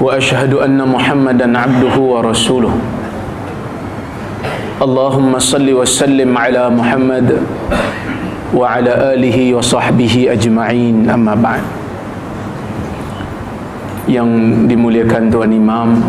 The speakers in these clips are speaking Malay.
واشهد ان محمدا عبده ورسوله اللهم صل وسلم على محمد وعلى اله وصحبه اجمعين اما بعد yang dimuliakan tuan imam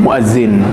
muazzin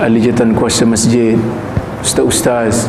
ahli jatan kuasa masjid ustaz-ustaz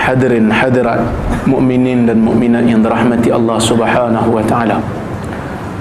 hadirin hadirat mukminin dan mukminat yang dirahmati Allah Subhanahu wa taala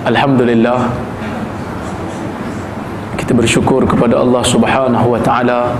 Alhamdulillah. Kita bersyukur kepada Allah Subhanahu wa taala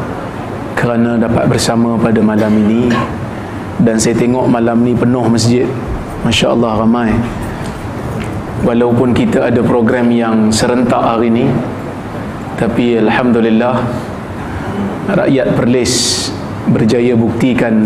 kerana dapat bersama pada malam ini. Dan saya tengok malam ni penuh masjid. Masya-Allah ramai. Walaupun kita ada program yang serentak hari ini tapi Alhamdulillah rakyat Perlis berjaya buktikan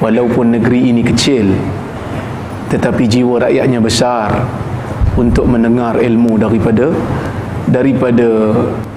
walaupun negeri ini kecil tetapi jiwa rakyatnya besar untuk mendengar ilmu daripada daripada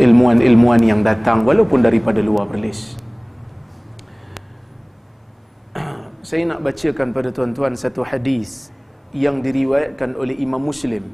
ilmuan-ilmuan yang datang walaupun daripada luar Perlis. Saya nak bacakan pada tuan-tuan satu hadis yang diriwayatkan oleh Imam Muslim.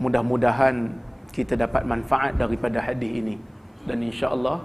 Mudah-mudahan kita dapat manfaat daripada hadis ini dan insya-Allah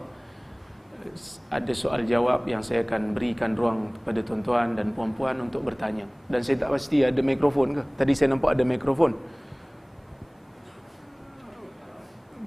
ada soal jawab yang saya akan berikan ruang kepada tuan-tuan dan puan-puan untuk bertanya. Dan saya tak pasti ada mikrofon ke? Tadi saya nampak ada mikrofon.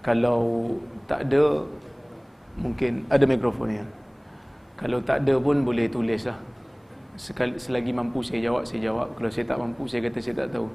Kalau tak ada mungkin ada mikrofon ya. Kalau tak ada pun boleh tulislah. Sekali, selagi mampu saya jawab, saya jawab. Kalau saya tak mampu, saya kata saya tak tahu.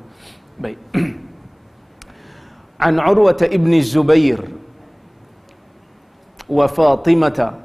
Baik. An Urwah ibn Zubair wa Fatimah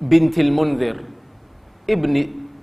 بنت المنذر. ابن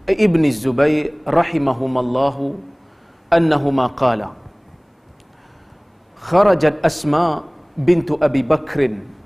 ابن الزبير رحمهما الله أنهما قال خرجت أسماء بنت أبي بكر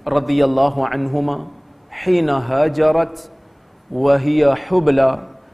رضي الله عنهما حين هاجرت وهي حبلى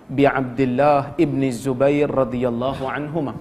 بعبد الله ابن الزبير رضي الله عنهما.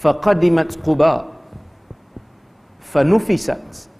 فقدمت قباء فنفست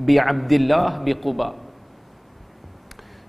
بعبد الله بقباء.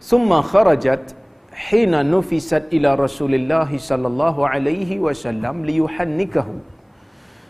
ثم خرجت حين نفست إلى رسول الله صلى الله عليه وسلم ليحنكه.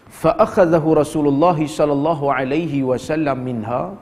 فأخذه رسول الله صلى الله عليه وسلم منها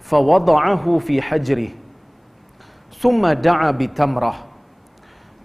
فوضعه في حجره. ثم دعا بتمرة.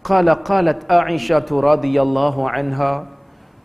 قال قالت عائشة رضي الله عنها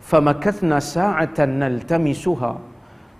فمكثنا ساعة نلتمسها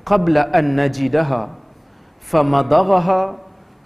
قبل أن نجدها فمضغها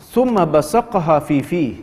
ثم بصقها في فيه.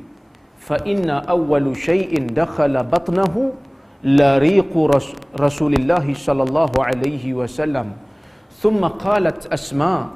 فإن أول شيء دخل بطنه لريق رسول الله صلى الله عليه وسلم. ثم قالت أسماء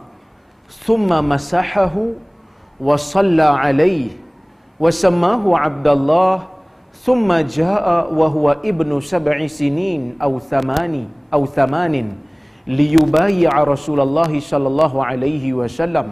ثم مسحه وصلى عليه وسماه عبد الله ثم جاء وهو ابن سبع سنين أو ثمان أو ثمان ليبايع رسول الله صلى الله عليه وسلم.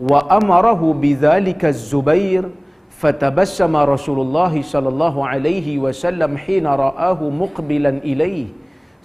wa amarahu bidzalika az-Zubair fatabassama Rasulullah sallallahu alaihi wasallam hina ra'ahu muqbilan ilaihi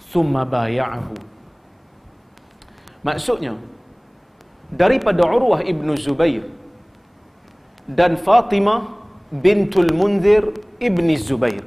summa bay'ahu. Maksudnya daripada Urwah ibn Zubair dan Fatimah bintul Munzir ibni Zubair.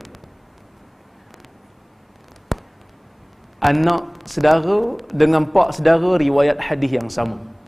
Anak sedara dengan pak sedara riwayat hadis yang sama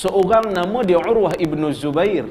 seorang nama dia Urwah ibnu Zubair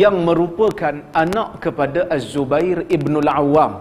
yang merupakan anak kepada Az-Zubair ibnu Al-Awwam.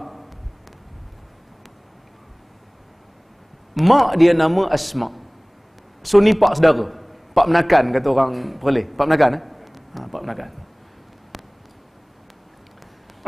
Mak dia nama Asma. So ni pak saudara. Pak menakan kata orang Perlis. Pak menakan eh? Ha, pak menakan.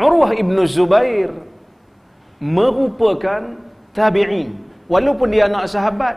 Urwah ibnu Zubair merupakan tabi'in. Walaupun dia anak sahabat,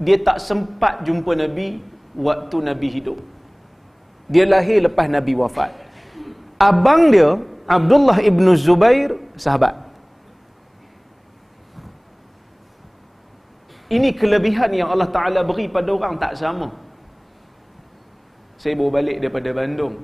dia tak sempat jumpa Nabi waktu Nabi hidup. Dia lahir lepas Nabi wafat. Abang dia, Abdullah ibnu Zubair, sahabat. Ini kelebihan yang Allah Ta'ala beri pada orang tak sama. Saya bawa balik daripada Bandung.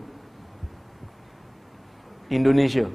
Indonesia.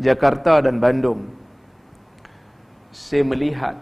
Jakarta dan Bandung. Saya melihat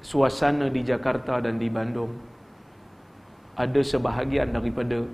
suasana di Jakarta dan di Bandung. Ada sebahagian daripada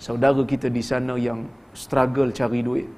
saudara kita di sana yang struggle cari duit.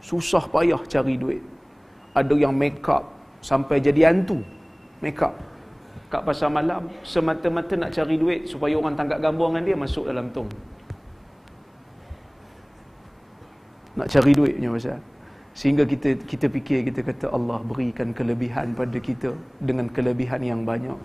Susah payah cari duit. Ada yang make up sampai jadi hantu. Make up. Kat pasar malam, semata-mata nak cari duit supaya orang tangkap gambar dengan dia masuk dalam tong. Nak cari duit punya pasal. Sehingga kita kita fikir, kita kata Allah berikan kelebihan pada kita dengan kelebihan yang banyak.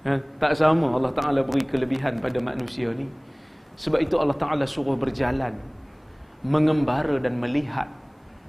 Eh, tak sama Allah Ta'ala beri kelebihan pada manusia ni. Sebab itu Allah Ta'ala suruh berjalan. Mengembara dan melihat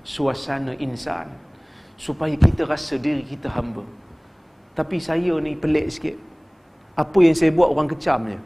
suasana insan. Supaya kita rasa diri kita hamba. Tapi saya ni pelik sikit. Apa yang saya buat orang kecam je.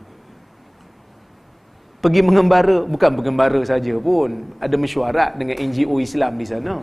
Pergi mengembara, bukan mengembara saja pun. Ada mesyuarat dengan NGO Islam di sana.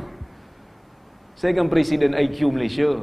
Saya kan Presiden IQ Malaysia.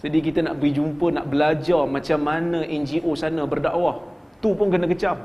Jadi kita nak pergi jumpa, nak belajar macam mana NGO sana berdakwah. Tu pun kena kecam.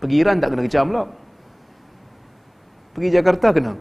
Pergi Iran tak kena kecam pula. Pergi Jakarta kena.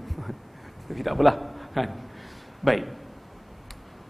Tapi tak apalah. Kan? Baik.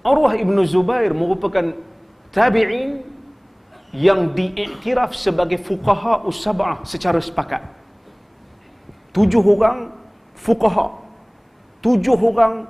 Arwah Ibn Zubair merupakan tabi'in yang diiktiraf sebagai fuqaha usab'ah secara sepakat. Tujuh orang fuqaha. Tujuh orang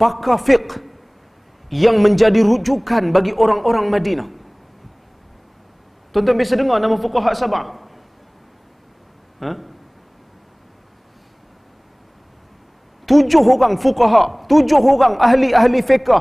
pakar fiqh yang menjadi rujukan bagi orang-orang Madinah. Tuan-tuan biasa dengar nama fuqaha sab'ah? Ha? Tujuh orang fuqaha, tujuh orang ahli-ahli fiqh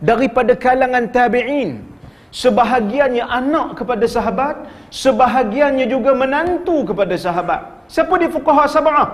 daripada kalangan tabi'in. Sebahagiannya anak kepada sahabat, sebahagiannya juga menantu kepada sahabat. Siapa dia fuqaha sab'ah?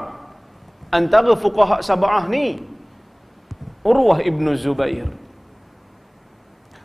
Antara fuqaha sab'ah ni Urwah ibnu Zubair.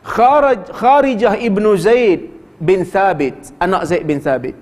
Kharaj, Kharijah ibnu Zaid bin Thabit, anak Zaid bin Thabit.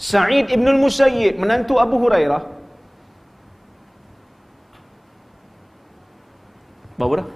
Sa'id ibn al-Musayyib menantu Abu Hurairah Berapa dah?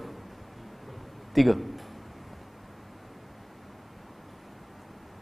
Tiga.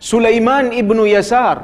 Sulaiman ibnu Yasar.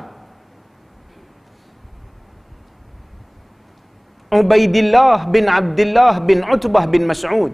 Ubaidillah bin Abdullah bin Utbah bin Mas'ud.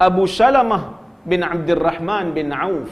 Abu Salamah bin Abdul Rahman bin Auf.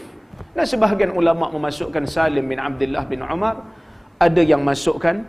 Dan sebahagian ulama memasukkan Salim bin Abdullah bin Umar. Ada yang masukkan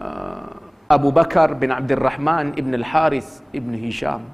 uh, Abu Bakar bin Abdul Rahman ibn al-Harith ibn Hisham.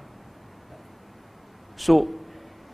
So,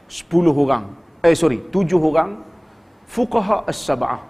sepuluh orang. Eh, sorry, tujuh orang. Fuqaha as-sab'ah.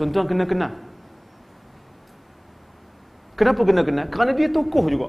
Tuan-tuan kena kenal. Kenapa kena kenal? Kerana dia tokoh juga.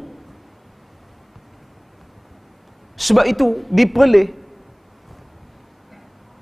Sebab itu, di Perlis,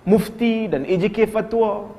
mufti dan AJK fatwa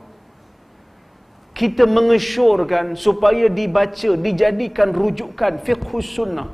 kita mengesyorkan supaya dibaca, dijadikan rujukan fiqhus sunnah.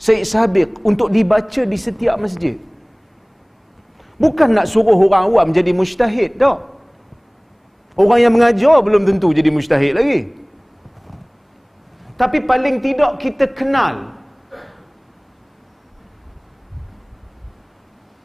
Syed Sabiq untuk dibaca di setiap masjid. Bukan nak suruh orang awam jadi mujtahid dah. Orang yang mengajar belum tentu jadi mujtahid lagi. Tapi paling tidak kita kenal.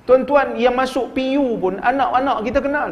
Tuan-tuan yang masuk PU pun anak-anak kita kenal.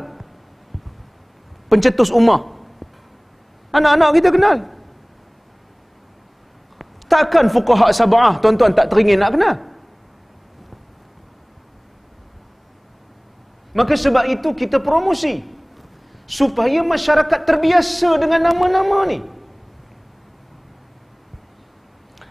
Pencetus ummah Anak-anak kita kenal. Takkan fuqaha sab'ah tuan-tuan tak teringin nak kenal. Maka sebab itu kita promosi supaya masyarakat terbiasa dengan nama-nama ni.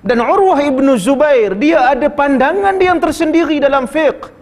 Dan Urwah ibn Zubair dia ada pandangan dia yang tersendiri dalam fiqh.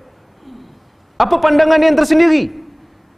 Apa pandangan dia yang tersendiri?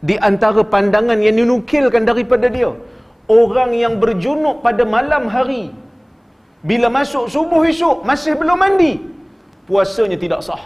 Di antara pandangan yang dinukilkan daripada dia, orang yang berjunuk pada malam hari bila masuk subuh esok masih belum mandi puasanya tidak sah.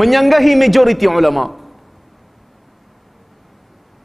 Menyanggahi majoriti ulama.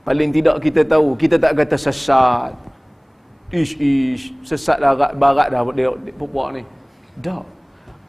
Paling tidak kita tahu kita tak kata sesat. Ish ish sesat larat barat dah dia puak ni. Tak.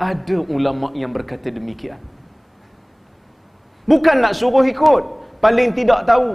Ada ulama yang berkata demikian bukan nak suruh ikut paling tidak tahu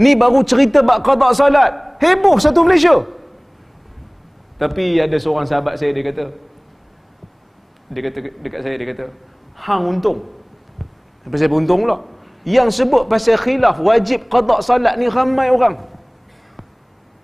Ni baru cerita bab qada salat. Heboh satu Malaysia. Tapi ada seorang sahabat saya dia kata dia kata dekat saya dia kata hang untung. Apa saya beruntung pula? Yang sebut pasal khilaf wajib qada salat ni ramai orang.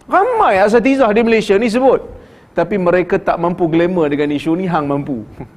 Ramai asatizah di Malaysia ni sebut. Tapi mereka tak mampu glamour dengan isu ni hang mampu.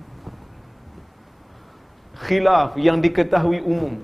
khilaf yang diketahui umum.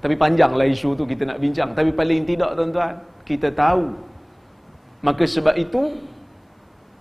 Tapi panjanglah isu tu kita nak bincang. Tapi paling tidak tuan-tuan, kita tahu. Maka sebab itu,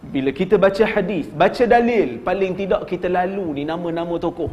bila kita baca hadis, baca dalil, paling tidak kita lalu ni nama-nama tokoh.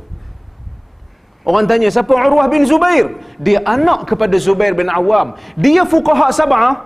Orang tanya, siapa Urwah bin Zubair? Dia anak kepada Zubair bin Awam. Dia fukaha sab'ah.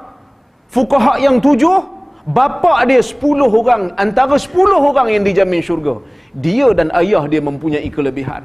Fukaha yang tujuh, bapa dia sepuluh orang, antara sepuluh orang yang dijamin syurga. Dia dan ayah dia mempunyai kelebihan.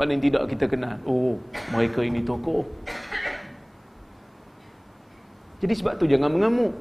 Paling tidak kita kenal oh mereka ini tokoh. Jadi sebab tu jangan mengamuk.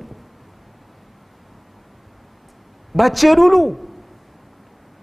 Baca dulu.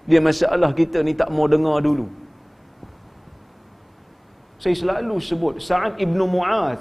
Dia masalah kita ni tak mau dengar dulu. Saya selalu sebut Sa'ad Ibn Mu'az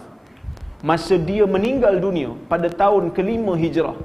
masa dia meninggal dunia pada tahun kelima hijrah.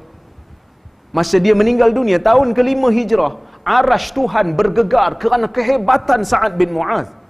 Masa dia meninggal dunia tahun kelima hijrah arash Tuhan bergegar kerana kehebatan Sa'ad bin Mu'az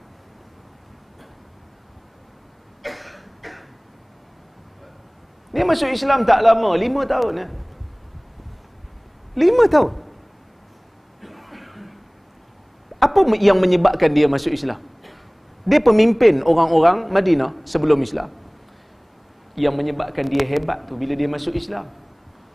Dia masuk Islam tak lama, lima tahun. Ya. Lima tahun. Apa yang menyebabkan dia masuk Islam? Dia pemimpin orang-orang Madinah sebelum Islam. Yang menyebabkan dia hebat tu bila dia masuk Islam.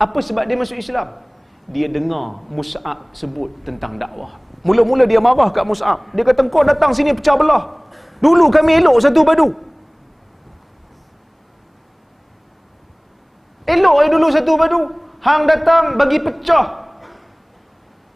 Apa sebab dia masuk Islam? Dia dengar Mus'ab sebut tentang dakwah. Mula-mula dia marah kat Mus'ab. Dia kata, kau datang sini pecah belah. Dulu kami elok satu padu. Elok aja dulu satu padu. Hang datang bagi pecah.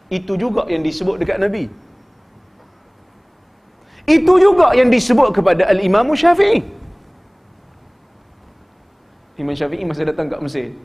Itu juga yang disebut dekat Nabi. Itu juga yang disebut kepada Al-Imam Syafi'i. Imam Syafi'i masa datang kat Mesir.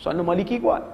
Sana Maliki kuat.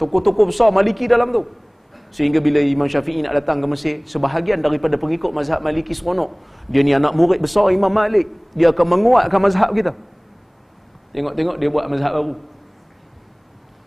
Tokoh-tokoh besar Maliki dalam tu. Sehingga bila Imam Syafi'i nak datang ke Mesir, sebahagian daripada pengikut mazhab Maliki seronok. Dia ni anak murid besar Imam Malik. Dia akan menguatkan mazhab kita. Tengok-tengok dia buat mazhab baru.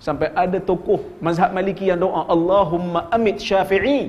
Sampai ada tokoh mazhab Maliki yang doa Allahumma amit Syafi'i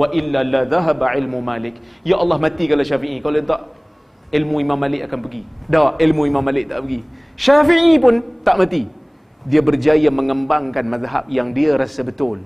wa illa la dhahaba ilmu Malik. Ya Allah mati kalau Syafi'i. Kalau tak ilmu Imam Malik akan pergi. Dah ilmu Imam Malik tak pergi. Syafi'i pun tak mati. Dia berjaya mengembangkan mazhab yang dia rasa betul.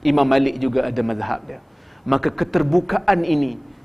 Imam Malik juga ada mazhab dia. Maka keterbukaan ini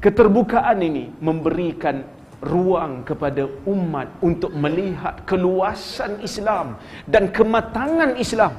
keterbukaan ini memberikan ruang kepada umat untuk melihat keluasan Islam dan kematangan Islam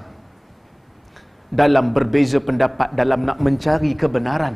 dalam berbeza pendapat dalam nak mencari kebenaran.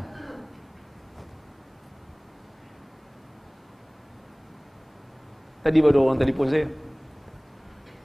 Tadi baru orang telefon saya.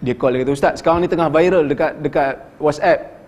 Dia call dia kata, Ustaz, sekarang ni tengah viral dekat dekat WhatsApp.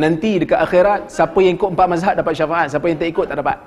Nanti dekat akhirat, siapa yang ikut empat mazhab dapat syafaat, siapa yang tak ikut tak dapat.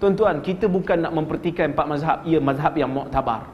Tuan-tuan, kita bukan nak mempertikai empat mazhab, ia mazhab yang muktabar.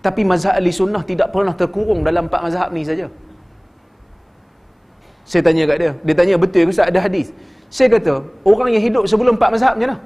Tapi mazhab ahli sunnah tidak pernah terkurung dalam empat mazhab ni saja. Saya tanya kat dia, dia tanya betul ke Ustaz ada hadis? Saya kata, orang yang hidup sebelum empat mazhab macam mana?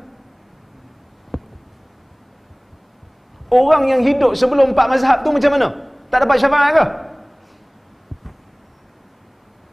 Orang yang hidup sebelum empat mazhab tu macam mana? Tak dapat syafaat ke?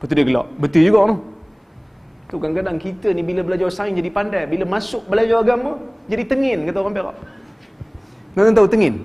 Betul dia gelak. Betul juga tu. Tu kadang-kadang kita ni bila belajar sains jadi pandai, bila masuk belajar agama jadi tengin kata orang Perak. Nak tahu tengin?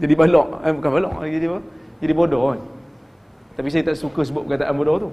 Jadi balok, eh, bukan balok, jadi apa? Jadi bodoh kan. Tapi saya tak suka sebut perkataan bodoh tu.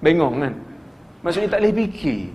Bengong kan. Maksudnya tak boleh fikir.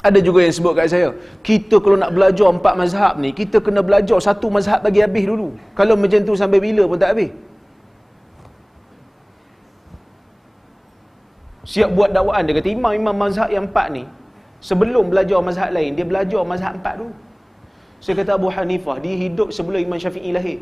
Ada juga yang sebut kat saya, kita kalau nak belajar empat mazhab ni, kita kena belajar satu mazhab bagi habis dulu. Kalau macam tu sampai bila pun tak habis. siap buat dakwaan. Dia kata imam-imam mazhab yang empat ni sebelum belajar mazhab lain dia belajar mazhab empat dulu. Saya kata Abu Hanifah dia hidup sebelum Imam Syafi'i lahir.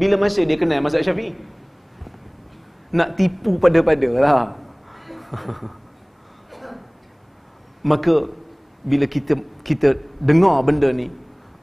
Bila masa dia kenal mazhab Syafi'i? Nak tipu pada-pada lah. Maka bila kita kita dengar benda ni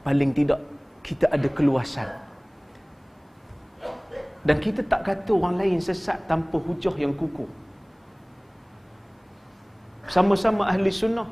paling tidak kita ada keluasan Dan kita tak kata orang lain sesat tanpa hujah yang kukuh. Sama-sama ahli sunnah.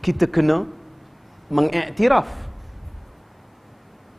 Kita kena mengiktiraf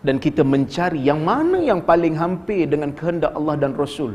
dan kita mencari yang mana yang paling hampir dengan kehendak Allah dan Rasul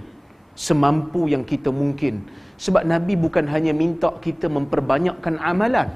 semampu yang kita mungkin sebab Nabi bukan hanya minta kita memperbanyakkan amalan.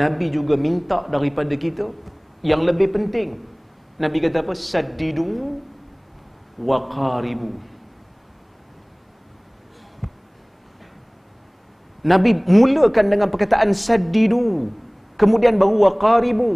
Nabi juga minta daripada kita yang lebih penting. Nabi kata apa? Saddidu wa qaribu. Nabi mulakan dengan perkataan saddidu. Kemudian baru wa qaribu.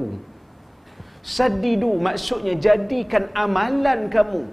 Sadidu maksudnya jadikan amalan kamu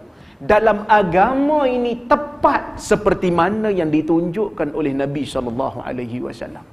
dalam agama ini tepat seperti mana yang ditunjukkan oleh Nabi sallallahu alaihi wasallam.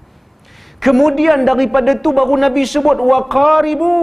Kemudian daripada itu baru Nabi sebut waqaribu.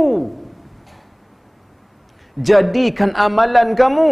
Jadikan amalan kamu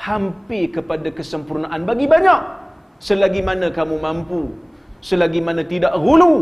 hampir kepada kesempurnaan bagi banyak selagi mana kamu mampu selagi mana tidak hulu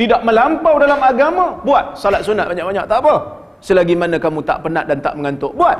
tidak melampau dalam agama, buat salat sunat banyak-banyak, tak apa. Selagi mana kamu tak penat dan tak mengantuk, buat.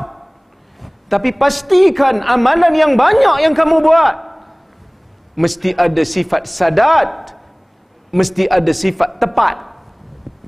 Tapi pastikan amalan yang banyak yang kamu buat, mesti ada sifat sadat, mesti ada sifat tepat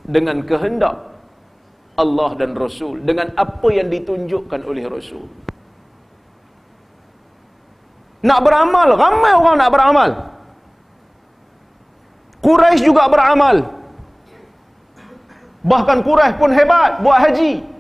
dengan kehendak Allah dan Rasul, dengan apa yang ditunjukkan oleh Rasul. Nak beramal, ramai orang nak beramal. Quraisy juga beramal. Bahkan Quraisy pun hebat buat haji.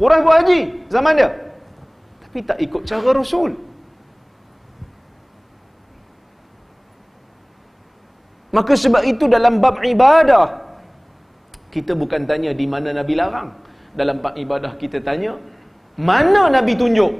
Quraisy buat haji zaman dia. Tapi tak ikut cara Rasul. Maka sebab itu dalam bab ibadah kita bukan tanya di mana Nabi larang. Dalam bab ibadah kita tanya mana Nabi tunjuk?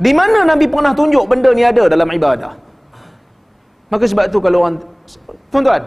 Di mana Nabi pernah tunjuk benda ni ada dalam ibadah? Maka sebab tu kalau orang Tuan-tuan,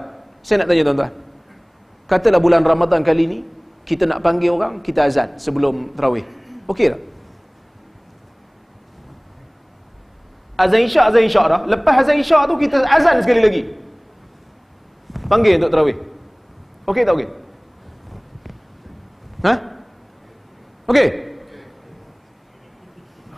saya nak tanya tuan-tuan. Katalah bulan Ramadan kali ni kita nak panggil orang, kita azan sebelum tarawih. Okey tak? Azan Isyak, azan Isyak dah. Lepas azan Isyak tu kita azan sekali lagi. Panggil untuk tarawih. Okey tak okey? Ha? Okey.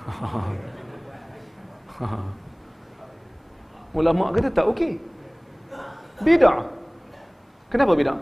Ulama kata tak okey. Bid'ah. Kenapa bid'ah?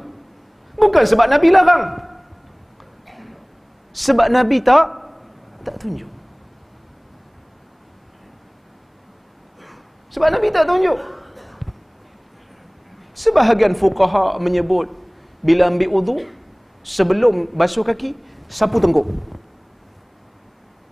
Bukan sebab Nabi larang. Sebab Nabi tak tak tunjuk. Sebab Nabi tak tunjuk. Sebahagian fuqaha menyebut bila ambil wudu sebelum basuh kaki sapu tengkuk.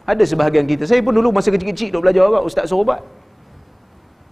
Ada sebahagian kita. Saya pun dulu masa kecil-kecil duk belajar agak ustaz suruh buat.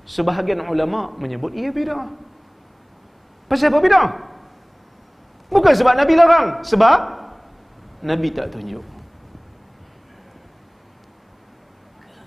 Sebahagian ulama menyebut ia bid'ah. Pasal apa bid'ah? Bukan sebab Nabi larang. Sebab Nabi tak tunjuk.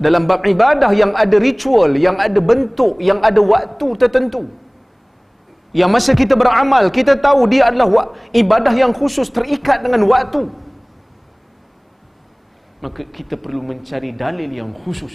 Dalam bab ibadah yang ada ritual, yang ada bentuk, yang ada waktu tertentu. Yang masa kita beramal, kita tahu dia adalah ibadah yang khusus terikat dengan waktu. Maka kita perlu mencari dalil yang khusus.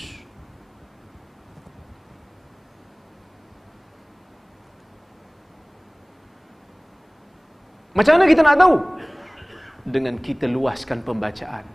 Macam mana kita nak tahu? Dengan kita luaskan pembacaan.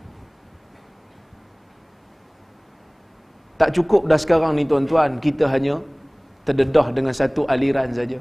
Tak cukup dah sekarang ni tuan-tuan, kita hanya terdedah dengan satu aliran saja.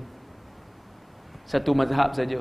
Satu mazhab saja.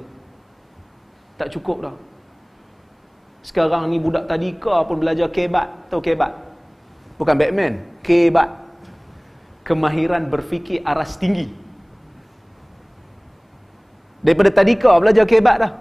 Tak cukup dah. Sekarang ni budak tadika pun belajar kebat. Tahu kebat? Bukan Batman. Kebat. Kemahiran berfikir aras tinggi. Daripada tadika belajar kebat dah.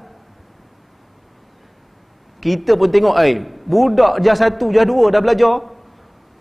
Kita pun tengok, eh, budak jas satu, jas dua dah belajar.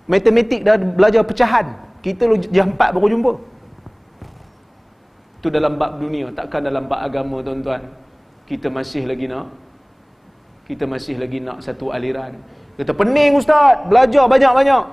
Matematik dah belajar pecahan. Kita lu jas empat baru jumpa. Itu dalam bab dunia, takkan dalam bab agama tuan-tuan. Kita masih lagi nak kita masih lagi nak satu aliran. Kata pening ustaz, belajar banyak-banyak.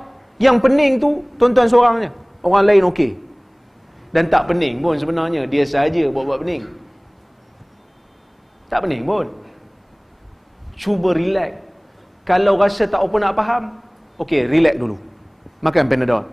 Yang pening tu tuan-tuan seorangnya. Orang lain okey. Dan tak pening pun sebenarnya, dia saja buat-buat pening. Tak pening pun. Cuba relax. Kalau rasa tak apa nak faham, okey, relax dulu. Makan Panadol.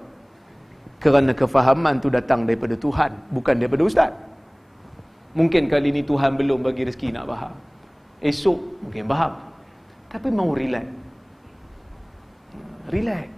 Kerana kefahaman tu datang daripada Tuhan, bukan daripada ustaz. Mungkin kali ni Tuhan belum bagi rezeki nak faham. Esok mungkin faham. tapi mau relax. Relax.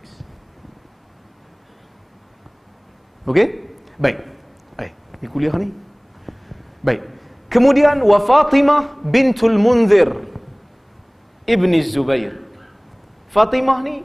Okey? Baik. Eh, ni kuliah ni. Baik. Kemudian wa Fatimah bintul Munzir ibni Zubair. Fatimah ni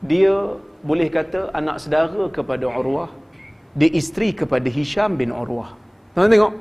dia boleh kata anak saudara kepada Urwah. Dia isteri kepada Hisham bin Urwah. Tuan tengok.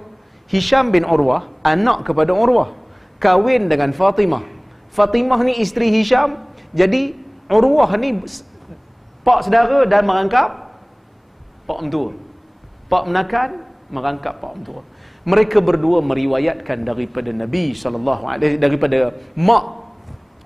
Hisham bin Urwah anak kepada Urwah. Kahwin dengan Fatimah. Fatimah ni isteri Hisham. Jadi Urwah ni pak saudara dan merangkap pak mentua. Pak menakan merangkap pak mentua. Mereka berdua meriwayatkan daripada Nabi sallallahu alaihi daripada mak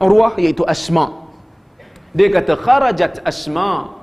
Urwah iaitu Asma. Dia kata kharajat Asma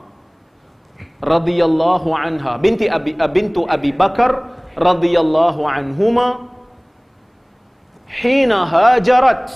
radhiyallahu anha binti Abi bintu Abi Bakar radhiyallahu anhuma hina hajarat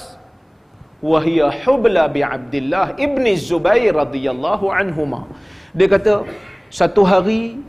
wa hiya hubla bi Abdullah ibni Zubair radhiyallahu anhuma. Dia kata satu hari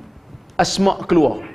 Asma keluar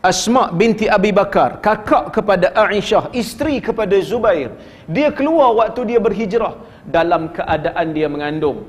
Asma binti Abi Bakar, kakak kepada Aisyah, isteri kepada Zubair. Dia keluar waktu dia berhijrah dalam keadaan dia mengandung.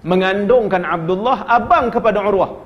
Mengandungkan Abdullah, abang kepada Urwah.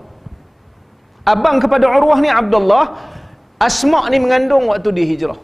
Abang kepada Urwah ni Abdullah, Asma ni mengandung waktu dia hijrah.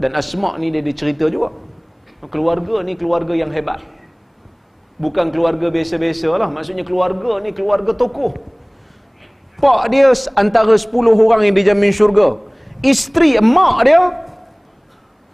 Dan Asma ni dia, dia cerita juga. Keluarga ni keluarga yang hebat. Bukan keluarga biasa-biasa lah. Maksudnya keluarga ni keluarga tokoh. Pak dia antara 10 orang yang dijamin syurga. Isteri mak dia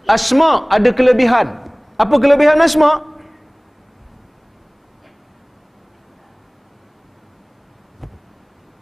Asma ada kelebihan. Apa kelebihan Asma?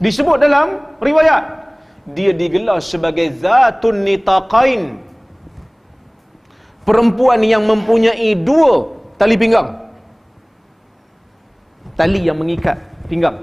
Disebut dalam riwayat dia digelar sebagai zatun nitaqain. Perempuan yang mempunyai dua tali pinggang. Tali yang mengikat pinggang.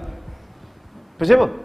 Siapa?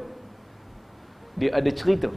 Dia ada cerita.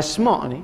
Asma ni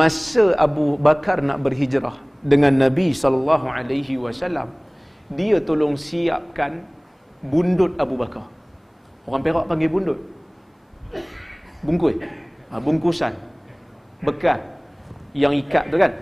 masa Abu Bakar nak berhijrah dengan Nabi sallallahu alaihi wasallam dia tolong siapkan bundut Abu Bakar. Orang Perak panggil bundut. Bungkus. Ha, bungkusan. Bekas yang ikat tu kan?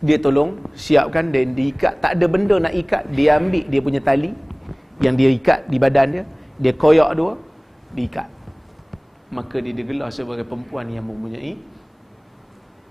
Dia tolong siapkan dan diikat. Tak ada benda nak ikat. Dia ambil dia punya tali yang dia ikat di badan dia dia koyak dua diikat. Maka dia digelar sebagai perempuan yang mempunyai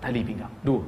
tali pinggang. Dua.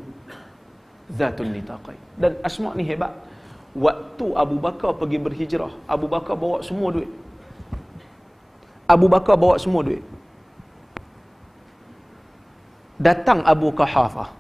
Zatul nitaqai. Dan asma ni hebat. Waktu Abu Bakar pergi berhijrah Abu Bakar bawa semua duit. Abu Bakar bawa semua duit. Datang Abu Kahafah.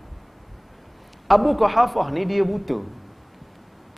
Abu Kahafah ni dia buta.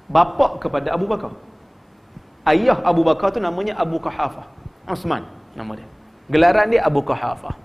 Bapa kepada Abu Bakar ayah Abu Bakar tu namanya Abu Kahafah. Osman nama dia. Gelaran dia Abu Kahafah.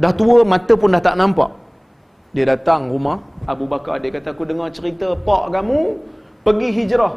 Dah tua mata pun dah tak nampak. Dia datang rumah. Abu Bakar dia kata aku dengar cerita pak kamu pergi hijrah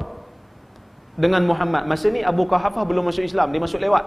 dengan Muhammad. Masa ni Abu Kahafah belum masuk Islam. Dia masuk lewat.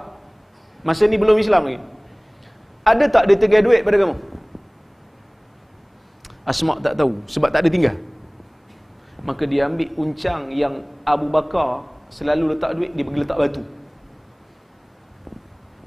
Masa ni belum Islam lagi. Ada tak dia tinggal duit pada kamu? Asma tak tahu sebab tak ada tinggal. Maka dia ambil uncang yang Abu Bakar selalu letak duit dia pergi letak batu.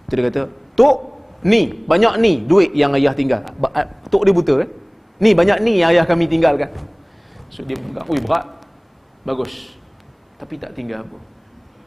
Tu dia kata tok ni banyak ni duit yang ayah tinggal. Ah, tok dia buta kan ni banyak ni yang ayah kami tinggalkan. So dia pegang ui berat. Bagus. Tapi tak tinggal apa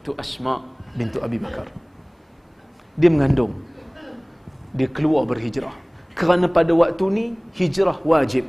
tu Asma bintu Abi Bakar. Dia mengandung. Dia keluar berhijrah. Kerana pada waktu ni hijrah wajib.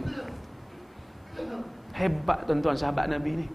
Hebat tuan-tuan sahabat Nabi ni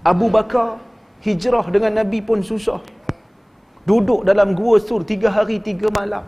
Abu Bakar hijrah dengan Nabi pun susah. Duduk dalam gua sur tiga hari tiga malam.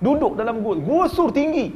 Duduk dalam gua. Gua sur tinggi.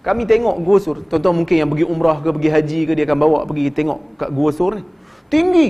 Kami tengok gua sur. Tuan-tuan mungkin yang pergi umrah ke pergi haji ke dia akan bawa pergi tengok kat gua sur ni. Tinggi.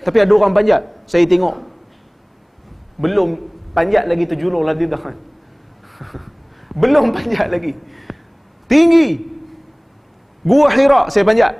Tapi ada orang panjat. Saya tengok. Belum panjat lagi terjulurlah dia dah. Belum panjat lagi. Tinggi. Gua Hira saya panjat.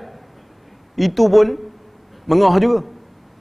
Itu pun mengah juga.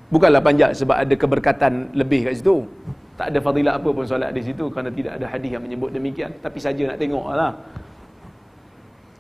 Bukanlah panjat sebab ada keberkatan lebih kat situ. Tak ada fadilah apa pun solat di situ kerana tidak ada hadis yang menyebut demikian. Tapi saja nak tengok lah.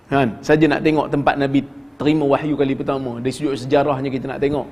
Kan? Saja nak tengok tempat Nabi terima wahyu kali pertama. Dari sudut sejarahnya kita nak tengok.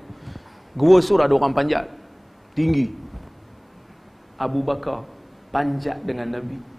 Gua sur ada orang panjat. Tinggi. Abu Bakar panjat dengan Nabi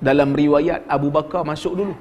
dalam riwayat Abu Bakar masuk dulu.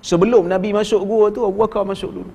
Sebelum Nabi masuk gua tu Abu Bakar masuk dulu.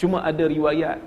Cuma ada riwayat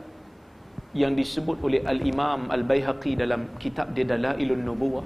yang disebut oleh Al-Imam Al-Baihaqi dalam kitab dia Dalailun Nubuwah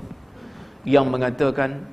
yang mengatakan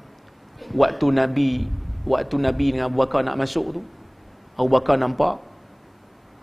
waktu Nabi waktu Nabi dengan Abu Bakar nak masuk tu Abu Bakar nampak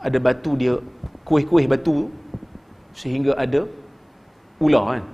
ada batu dia kuih-kuih batu tu sehingga ada ular kan.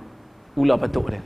Ular patuk dia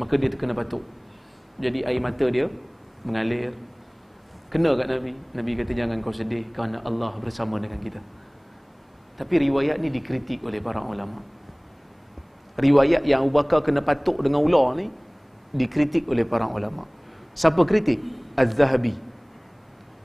maka dia terkena patuk jadi air mata dia mengalir. Kena kat Nabi. Nabi kata jangan kau sedih kerana Allah bersama dengan kita. Tapi riwayat ni dikritik oleh para ulama. Riwayat yang Abu Bakar kena patuk dengan ular ni dikritik oleh para ulama. Siapa kritik? Az-Zahabi.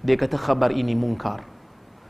Dia kata khabar ini mungkar.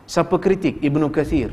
Siapa kritik? Ibnu Kathir.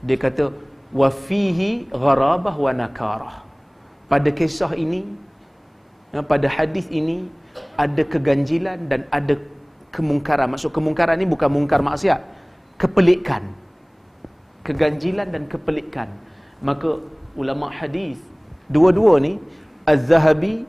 Dia kata wa fihi gharabah wa nakarah. Pada kisah ini pada hadis ini ada keganjilan dan ada kemungkaran. Maksud kemungkaran ni bukan mungkar maksiat. Kepelikan. Keganjilan dan kepelikan. Maka ulama hadis dua-dua ni Az-Zahabi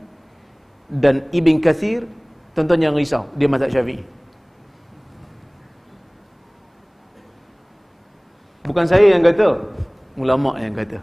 dan Ibn Kathir tuan-tuan yang risau dia mazhab Syafi'i. Bukan saya yang kata ulama yang kata.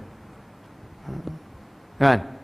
Kan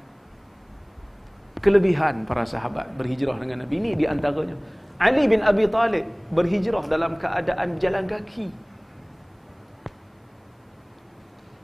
kelebihan para sahabat berhijrah dengan Nabi. Ini di antaranya. Ali bin Abi Talib berhijrah dalam keadaan berjalan kaki.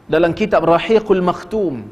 Dalam kitab Rahiqul Makhtum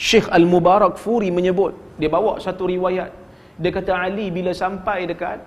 Syekh Al-Mubarak Furi menyebut dia bawa satu riwayat. Dia kata Ali bila sampai dekat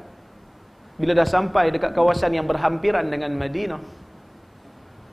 bila dah sampai dekat kawasan yang berhampiran dengan Madinah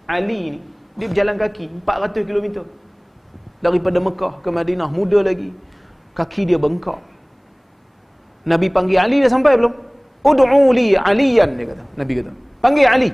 Ali ni dia berjalan kaki 400 km daripada Mekah ke Madinah. Muda lagi kaki dia bengkak. Nabi panggil Ali dah sampai belum? Ud'u li aliyan dia kata. Nabi kata. Panggil Ali.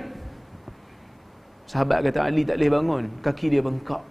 Sahabat kata Ali tak boleh bangun. Kaki dia bengkak.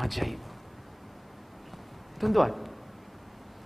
Ajaib. Tuan-tuan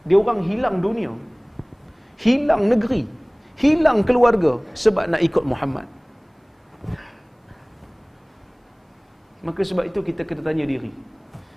dia orang hilang dunia hilang negeri hilang keluarga sebab nak ikut Muhammad. Maka sebab itu kita kena tanya diri.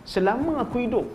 Selama aku hidup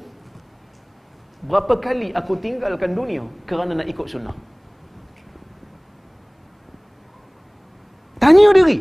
berapa kali aku tinggalkan dunia kerana nak ikut sunnah? Tanya diri.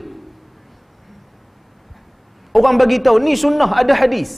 Orang bagi tahu ni sunnah ada hadis.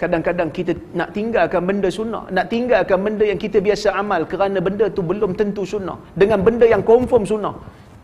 Kadang-kadang kita nak tinggalkan benda sunnah nak tinggalkan benda yang kita biasa amal kerana benda tu belum tentu sunnah. Dengan benda yang confirm sunnah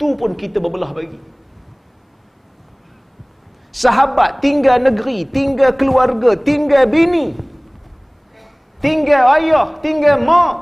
tu pun kita berbelah bagi. Sahabat tinggal negeri tinggal keluarga tinggal bini tinggal ayah tinggal mak.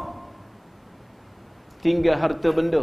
Tinggal harta benda.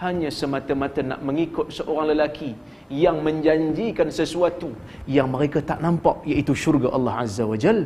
Hanya semata-mata nak mengikut seorang lelaki yang menjanjikan sesuatu yang mereka tak nampak iaitu syurga Allah Azza wa Jal.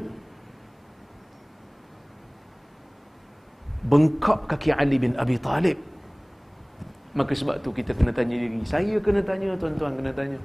Bengkak kaki Ali bin Abi Talib. Maka sebab tu kita kena tanya diri. Saya kena tanya tuan-tuan kena tanya.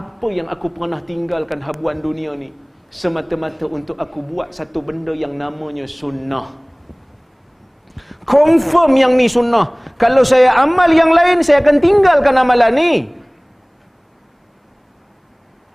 Apa yang aku pernah tinggalkan habuan dunia ni semata-mata untuk aku buat satu benda yang namanya sunnah. Confirm yang ni sunnah. Kalau saya amal yang lain saya akan tinggalkan amalan ni.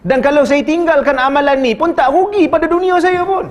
Dan kalau saya tinggalkan amalan ni pun tak rugi pada dunia saya pun.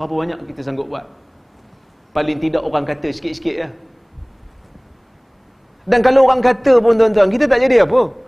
Berapa banyak kita sanggup buat? Paling tidak orang kata sikit-sikit ya. Dan kalau orang kata pun tuan-tuan kita tak jadi apa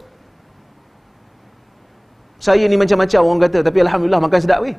saya ni macam-macam orang kata tapi Alhamdulillah makan sedap weh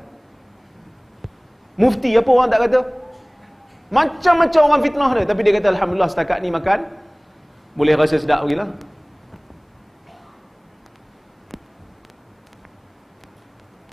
Mufti apa orang tak kata? Macam-macam orang fitnah dia. Tapi dia kata Alhamdulillah setakat ni makan. Boleh rasa sedap lagi lah.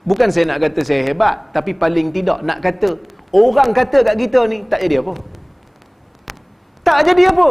Bukan saya nak kata saya hebat. Tapi paling tidak nak kata. Orang kata kat kita ni tak jadi apa. Tak jadi apa.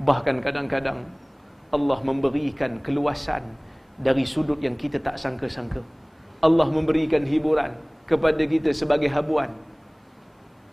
Bahkan kadang-kadang Allah memberikan keluasan dari sudut yang kita tak sangka-sangka. Allah memberikan hiburan kepada kita sebagai habuan.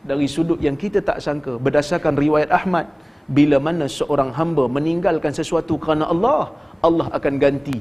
Dari sudut yang kita tak sangka berdasarkan riwayat Ahmad bila mana seorang hamba meninggalkan sesuatu kerana Allah Allah akan ganti.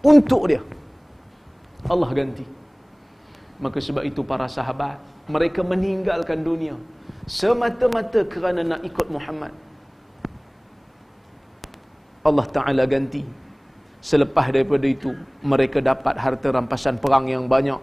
Untuk dia Allah ganti. Maka sebab itu para sahabat mereka meninggalkan dunia semata-mata kerana nak ikut Muhammad. Allah Ta'ala ganti selepas daripada itu mereka dapat harta rampasan perang yang banyak.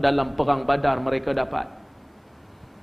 Dalam perang badar mereka dapat.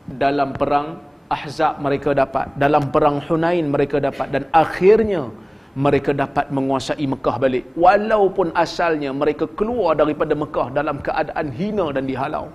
Dalam perang ahzab mereka dapat. Dalam perang hunain mereka dapat. Dan akhirnya mereka dapat menguasai Mekah balik. Walaupun asalnya mereka keluar daripada Mekah dalam keadaan hina dan dihalau.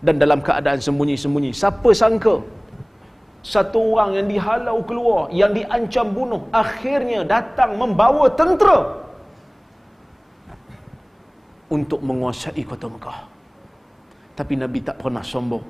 Dan dalam keadaan sembunyi-sembunyi. Siapa sangka satu orang yang dihalau keluar yang diancam bunuh akhirnya datang membawa tentera untuk menguasai kota Mekah tapi Nabi tak pernah sombong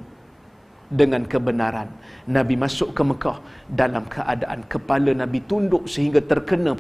dengan kebenaran. Nabi masuk ke Mekah dalam keadaan kepala Nabi tunduk sehingga terkena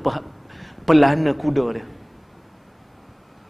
pelana kuda dia.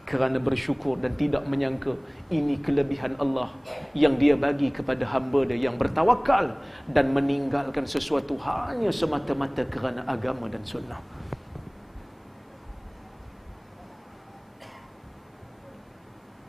Kerana bersyukur dan tidak menyangka ini kelebihan Allah yang dia bagi kepada hamba dia yang bertawakal dan meninggalkan sesuatu hanya semata-mata kerana agama dan sunnah.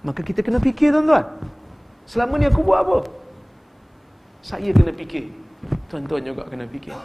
Maka kita kena fikir tuan-tuan. Selama ni aku buat apa? Saya kena fikir. Tuan-tuan juga kena fikir.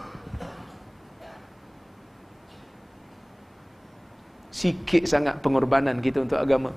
Sikit sangat pengorbanan kita untuk agama.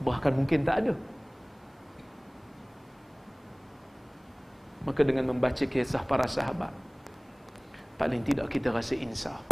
Bahkan mungkin tak ada. Maka dengan membaca kisah para sahabat, paling tidak kita rasa insaf.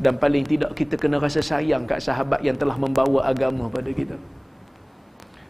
Dan paling tidak kita kena rasa sayang kat sahabat yang telah membawa agama pada kita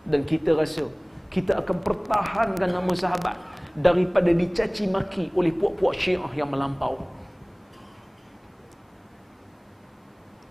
dan kita rasa kita akan pertahankan nama sahabat daripada dicaci maki oleh puak-puak syiah yang melampau.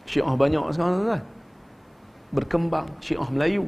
Syiah banyak sekarang kan? Berkembang syiah Melayu.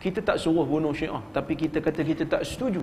Kita tak suruh bunuh syiah tapi kita kata kita tak setuju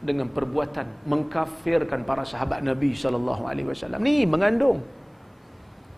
dengan perbuatan mengkafirkan para sahabat Nabi sallallahu alaihi wasallam. Ni mengandung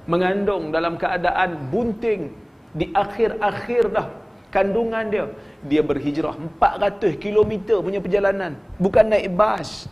mengandung dalam keadaan bunting di akhir-akhir dah kandungan dia dia berhijrah 400 km punya perjalanan bukan naik bas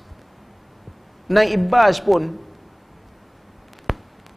naik bas pun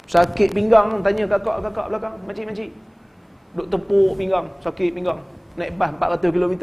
sakit pinggang tanya kakak-kakak belakang makcik-makcik duk tepuk pinggang sakit pinggang naik bas 400 km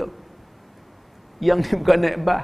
yang ni bukan naik bas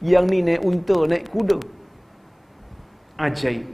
yang ni naik unta naik kuda ajaib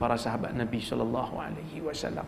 para sahabat Nabi sallallahu alaihi wasallam.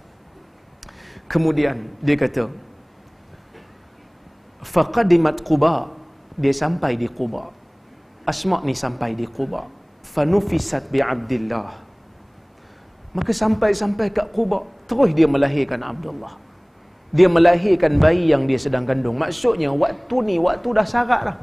Kemudian dia kata faqadimat Quba dia sampai di Quba. Asma ni sampai di Quba. Fanufisat bi Abdullah. Maka sampai-sampai kat Quba terus dia melahirkan Abdullah. Dia melahirkan bayi yang dia sedang kandung. Maksudnya waktu ni waktu dah sarat dah.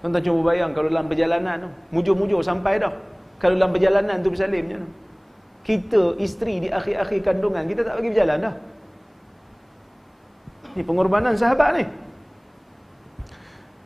Tuan-tuan cuba bayang kalau dalam perjalanan tu, mujur-mujur sampai dah. Kalau dalam perjalanan tu bersalin macam mana? Kita isteri di akhir-akhir kandungan kita tak bagi berjalan dah. Ni pengorbanan sahabat ni.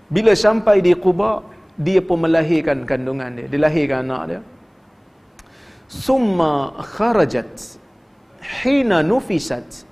Bila sampai di Quba, dia pun melahirkan kandungan dia. Dia lahirkan anak dia. Summa kharajat hina nufisat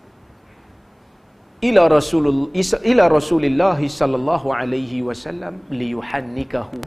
ila Rasulul ila Rasulillah sallallahu alaihi wasallam liyuhannikahu.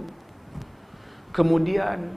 Kemudian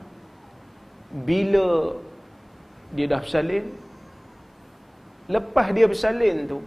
bila dia dah bersalin lepas dia bersalin tu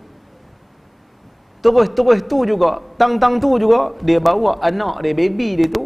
terus-terus tu juga tang-tang tu juga dia bawa anak dia baby dia tu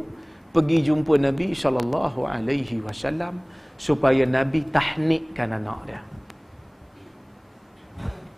pergi jumpa Nabi sallallahu alaihi wasallam supaya Nabi tahnikkan anak dia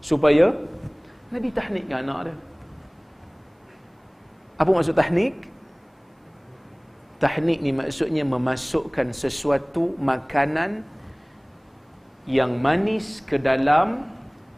supaya Nabi tahnikkan anak dia apa maksud tahnik Tahnik ni maksudnya memasukkan sesuatu makanan yang manis ke dalam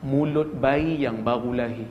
mulut bayi yang baru lahir.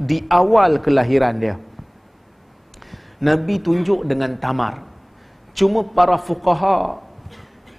Di awal kelahiran dia. Nabi tunjuk dengan tamar. Cuma para fuqaha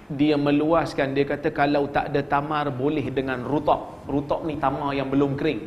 dia meluaskan dia kata kalau tak ada tamar boleh dengan rutab. Rutab ni tamar yang belum kering.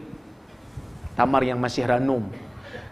Tamar yang masih ranum.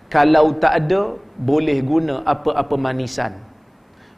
Kalau tak ada boleh guna apa-apa manisan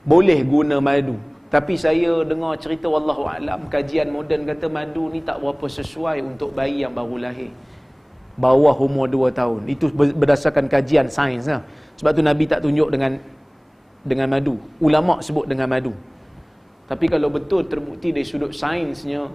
boleh guna madu tapi saya dengar cerita wallahu alam kajian moden kata madu ni tak berapa sesuai untuk bayi yang baru lahir bawah umur 2 tahun itu berdasarkan kajian sains lah. sebab tu nabi tak tunjuk dengan dengan madu ulama sebut dengan madu tapi kalau betul terbukti dari sudut sainsnya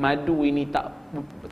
madu ini tak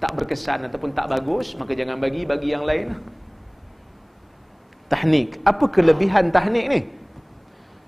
tak berkesan ataupun tak bagus maka jangan bagi bagi yang lain tahnik. Apa kelebihan tahnik ni?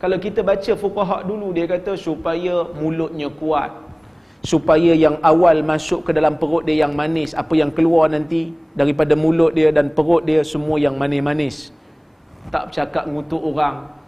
Kalau kita baca fuqaha dulu dia kata supaya mulutnya kuat. Supaya yang awal masuk ke dalam perut dia yang manis, apa yang keluar nanti daripada mulut dia dan perut dia semua yang manis-manis. Tak bercakap ngutuk orang.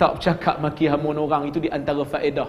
Tak bercakap maki hamun orang itu di antara faedah.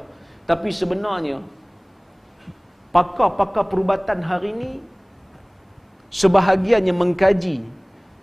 Tapi sebenarnya pakar-pakar perubatan hari ini sebahagiannya mengkaji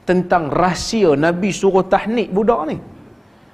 tentang rahsia Nabi suruh tahnik budak ni.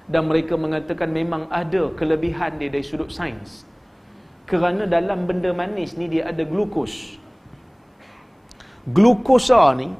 Dan mereka mengatakan memang ada kelebihan dia dari sudut sains. Kerana dalam benda manis ni dia ada glukos. Glukosa ni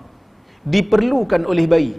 diperlukan oleh bayi.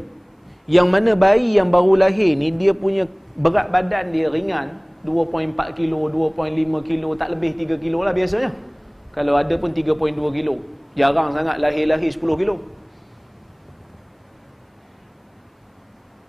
Yang mana bayi yang baru lahir ni dia punya berat badan dia ringan 2.4 kilo, 2.5 kilo, tak lebih 3 kilo lah biasanya. Kalau ada pun 3.2 kilo. Jarang sangat lahir-lahir 10 kilo.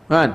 Kan?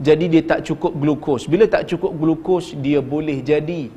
Jadi dia tak cukup glukos. Bila tak cukup glukos dia boleh jadi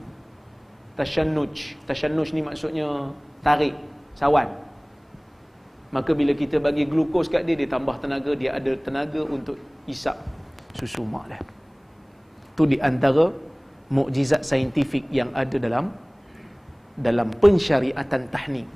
tashannuj tashannuj ni maksudnya tarik sawan. Maka bila kita bagi glukos kat dia dia tambah tenaga dia ada tenaga untuk isap susu mak dia tu di antara mukjizat saintifik yang ada dalam dalam pensyariatan tahnik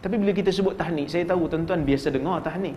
tapi bila kita sebut tahnik saya tahu tuan-tuan biasa dengar tahnik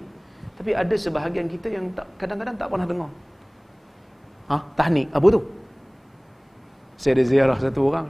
tapi ada sebahagian kita yang tak kadang-kadang tak pernah dengar. Ha? Tahnik. Apa tu? Saya ada ziarah satu orang.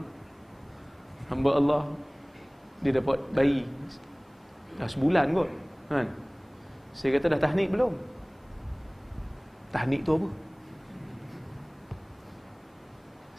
Hamba Allah. Dia dapat bayi. Dah sebulan kot. Kan? Saya kata dah tahnik belum? Tahnik tu apa?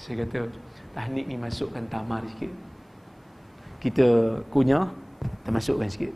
Saya kata tahnik ni masukkan tamar sikit. Kita kunyah, kita masukkan sikit.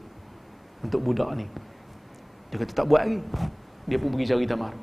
Untuk budak ni. Dia kata tak buat lagi. Dia pun pergi cari tamar.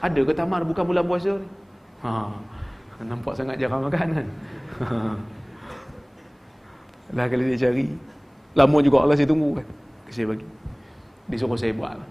Ada ke tamar bukan bulan puasa ni? Ha. Nampak sangat jarang makan kan? Lah kalau dia cari. Lama juga Allah saya tunggu kan. Saya bagi. Dia suruh saya buat lah.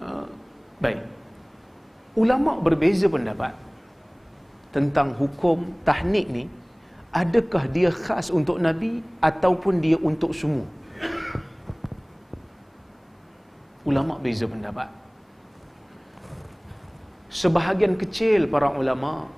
Ha. Baik. Ulama berbeza pendapat tentang hukum tahnik ni adakah dia khas untuk Nabi ataupun dia untuk semua? Ulama beza pendapat. Sebahagian kecil para ulama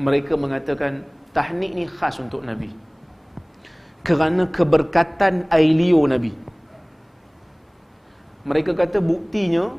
mereka mengatakan tahnik ni khas untuk nabi. Kerana keberkatan air liur nabi. Mereka kata buktinya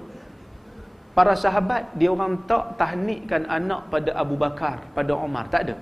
para sahabat dia orang tak tahnikkan anak pada Abu Bakar pada Umar tak ada.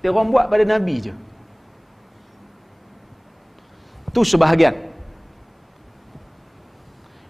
Dia orang buat pada nabi je. Tu sebahagian.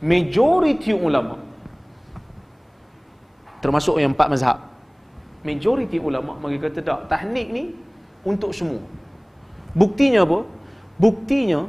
Majoriti ulama termasuk yang empat mazhab majoriti ulama mereka kata tak tahnik ni untuk semua. Buktinya apa? Buktinya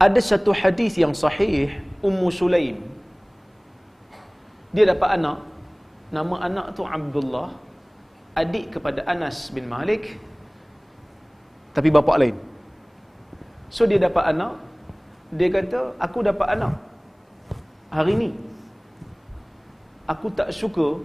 ada satu hadis yang sahih Ummu Sulaim dia dapat anak. Nama anak tu Abdullah adik kepada Anas bin Malik tapi bapa lain. So dia dapat anak. Dia kata aku dapat anak hari ni. Aku tak suka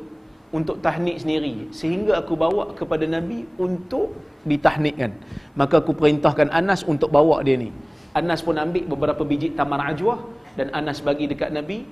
untuk tahnik sendiri sehingga aku bawa kepada Nabi untuk ditahnikkan. Maka aku perintahkan Anas untuk bawa dia ni. Anas pun ambil beberapa biji tamar ajwah dan Anas bagi dekat Nabi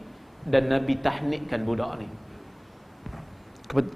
dan Nabi tahnikkan budak ni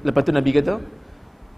lepas tu Nabi kata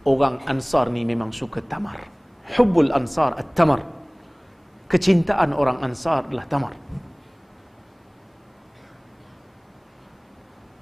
orang Ansar ni memang suka tamar hubbul Ansar at-tamar kecintaan orang Ansar adalah tamar.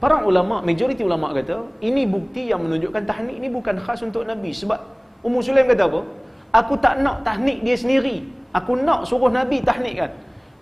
Para ulama, majoriti ulama kata, ini bukti yang menunjukkan tahnik ini bukan khas untuk Nabi. Sebab Ummu Sulaim kata apa? Aku tak nak tahnik dia sendiri. Aku nak suruh Nabi tahnik kan.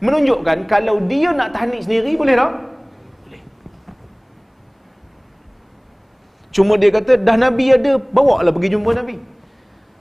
Menunjukkan kalau dia nak tahnik sendiri, boleh tak? Cuma dia kata, dah Nabi ada, bawa lah pergi jumpa Nabi.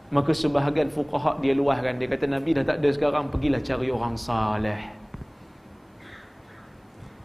Maka sebahagian fuqaha dia luahkan. Dia kata nabi dah tak ada sekarang pergilah cari orang saleh.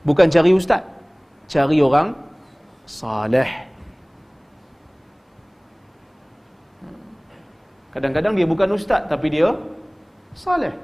Bukan cari ustaz cari orang saleh. Kadang-kadang dia bukan ustaz tapi dia saleh.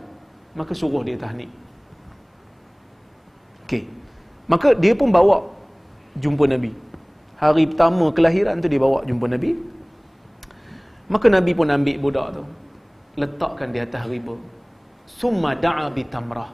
Maka suruh dia tahnik. Okey. Maka dia pun bawa jumpa nabi hari pertama kelahiran tu dia bawa jumpa nabi Maka Nabi pun ambil budak tu. Letakkan di atas riba. Summa da'a bi tamrah.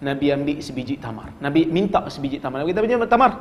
Nabi ambil sebiji tamar. Nabi minta sebiji tamar. Nabi kata macam tamar.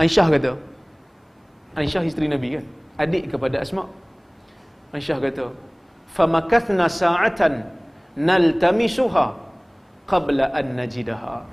Aisyah kata. Aisyah isteri Nabi kan. Adik kepada Asma. Aisyah kata, "Famakathna sa'atan naltamisuha qabla an najidaha."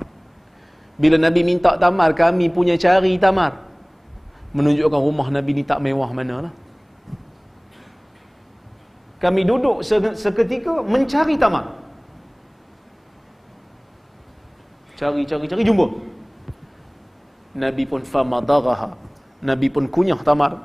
Bila Nabi minta tamar, kami punya cari tamar. Menunjukkan rumah Nabi ni tak mewah mana lah. Kami duduk seketika mencari tamar. Cari, cari, cari, jumpa. Nabi pun famadaghaha. Nabi pun kunyah tamar.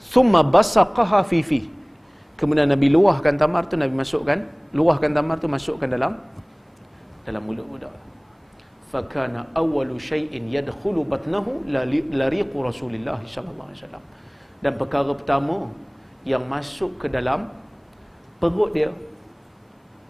Summa basaqaha fi fi. Kemudian Nabi luahkan tamar tu Nabi masukkan, luahkan tamar tu masukkan dalam dalam mulut budak. Fakana awwalu shay'in yadkhulu batnahu lariqu Rasulillah sallallahu alaihi wasallam. Dan perkara pertama yang masuk ke dalam perut dia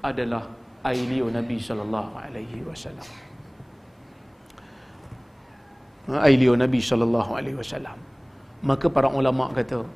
adalah air liur Nabi sallallahu alaihi wasallam. Air liur Nabi sallallahu alaihi wasallam. Maka para ulama kata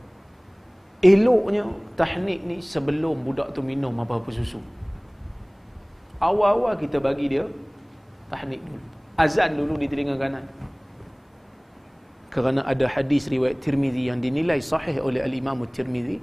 eloknya tahnik ni sebelum budak tu minum apa-apa susu. Awal-awal kita bagi dia tahnik dulu. Azan dulu di telinga kanan. Kerana ada hadis riwayat Tirmizi yang dinilai sahih oleh al-Imam Tirmizi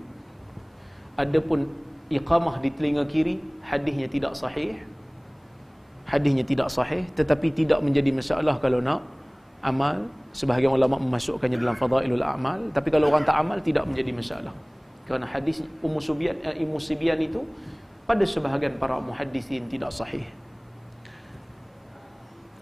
adapun iqamah di telinga kiri hadisnya tidak sahih hadisnya tidak sahih tetapi tidak menjadi masalah kalau nak amal. Sebahagian ulama memasukkannya dalam fadailul amal tapi kalau orang tak amal tidak menjadi masalah. Kerana hadis Ummu Subyan eh, itu pada sebahagian para muhaddisin tidak sahih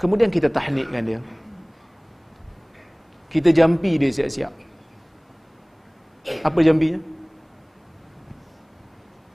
kemudian kita tahnikkan dia kita jampi dia siap-siap. Apa jampinya?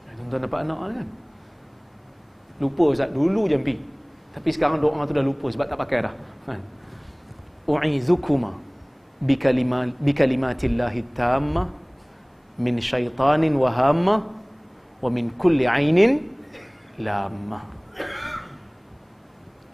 Eh, tuan-tuan dapat anak kan? Lupa Ustaz, dulu jampi. Tapi sekarang doa tu dah lupa sebab tak pakai dah. Kan? U'izukuma bikalima bikalimatillahi tamma min syaitanin wa hamma wa min kulli ainin lamma.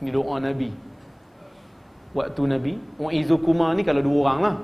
Ini doa Nabi. Waktu Nabi U'izukuma ni kalau dua orang lah.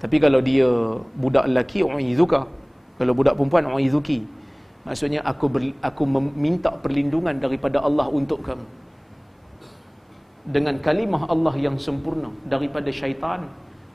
Tapi kalau dia budak lelaki U'izuka. Kalau budak perempuan U'izuki. Maksudnya aku ber, aku meminta perlindungan daripada Allah untuk kamu. Dengan kalimah Allah yang sempurna daripada syaitan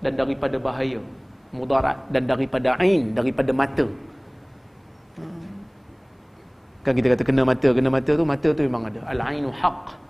dan daripada bahaya mudarat dan daripada ain daripada mata kan kita kata kena mata kena mata tu mata tu memang ada al-ainu haqq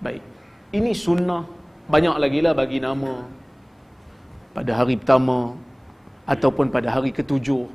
Baik. Ini sunnah banyak lagi lah bagi nama pada hari pertama ataupun pada hari ketujuh.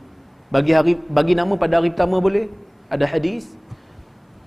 Bagi hari bagi nama pada hari pertama boleh? Ada hadis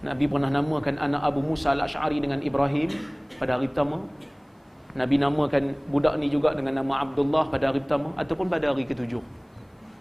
Nabi pernah namakan anak Abu Musa al-Ash'ari dengan Ibrahim pada hari pertama. Nabi namakan budak ni juga dengan nama Abdullah pada hari pertama ataupun pada hari ketujuh.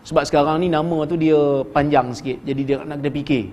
Sebab sekarang ni nama tu dia panjang sikit. Jadi dia nak kena fikir.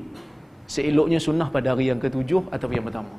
Seeloknya sunnah pada hari yang ketujuh atau yang pertama.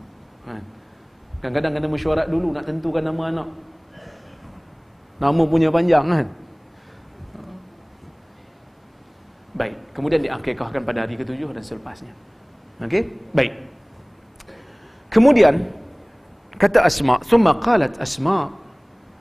Ha. Kadang-kadang kena mesyuarat dulu nak tentukan nama anak. Nama punya panjang kan. Baik, kemudian diakikahkan pada hari ketujuh dan selepasnya. Okey? Baik. Kemudian kata Asma, "Summa qalat Asma"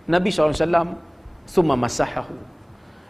Nabi SAW summa masahahu.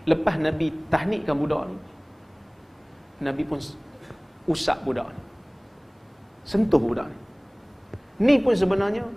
Lepas Nabi tahnikkan budak ni, Nabi pun usap budak ni. Sentuh budak ni. Ni pun sebenarnya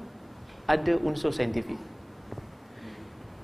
ada unsur saintifik.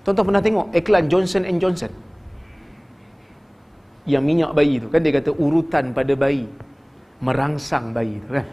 Tuan-tuan pernah tengok iklan Johnson Johnson? Yang minyak bayi tu kan dia kata urutan pada bayi merangsang bayi tu kan.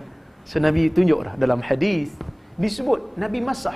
So Nabi tunjuk dah dalam hadis disebut Nabi masah.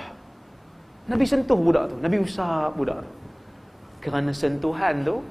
Nabi sentuh budak tu, Nabi usap budak tu. Kerana sentuhan tu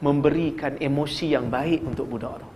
memberikan emosi yang baik untuk budak tu.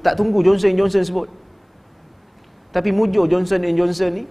Tak tunggu Johnson Johnson sebut. Tapi mujur Johnson Johnson ni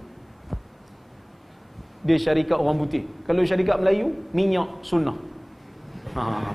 dia syarikat orang putih. Kalau syarikat Melayu, minyak sunnah. Ha.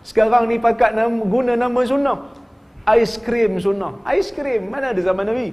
Sekarang ni pakat nama, guna nama sunnah. Aiskrim sunnah. Aiskrim mana ada zaman Nabi?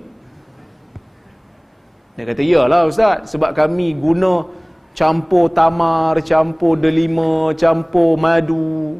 Dia kata, iyalah Ustaz. Sebab kami guna campur tamar, campur delima, campur madu,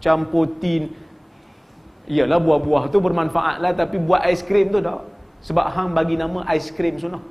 campur tin. Iyalah buah-buah tu bermanfaat lah Tapi buat aiskrim tu tak Sebab hang bagi nama aiskrim sunnah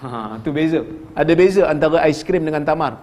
Ha, tu beza. Ada beza antara aiskrim dengan tamar.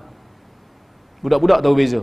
Budak-budak tahu beza.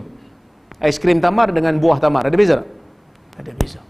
Aiskrim tamar dengan buah tamar. Ada beza tak? Ada beza.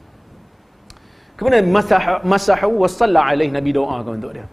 Kemudian masah masahu wasalla alaih Nabi doakan untuk dia.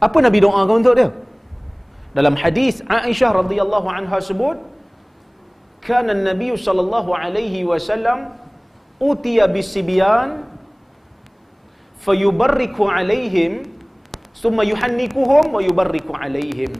Apa Nabi doakan untuk dia? Dalam hadis Aisyah radhiyallahu anha sebut, "Kana Nabi sallallahu alaihi wasallam utiya bisibyan fayubarriku alaihim summa yuhannikuhum wa yubarriku alaihim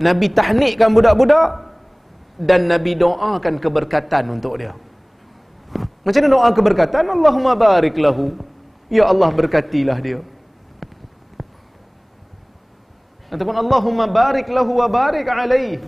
Nabi tahnikkan budak-budak dan Nabi doakan keberkatan untuk dia. Macam mana doa keberkatan? Allahumma barik lahu. Ya Allah berkatilah dia. Ataupun Allahumma barik lahu wa barik alaih.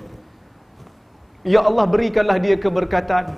Ya Allah berikanlah dia keberkatan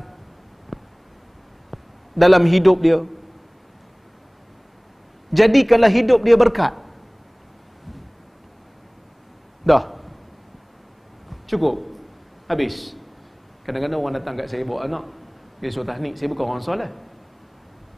dalam hidup dia. Jadikanlah hidup dia berkat. Dah. Cukup. Habis. Kadang-kadang orang datang kat saya bawa anak. Dia suruh tahnik. Saya bukan orang solat.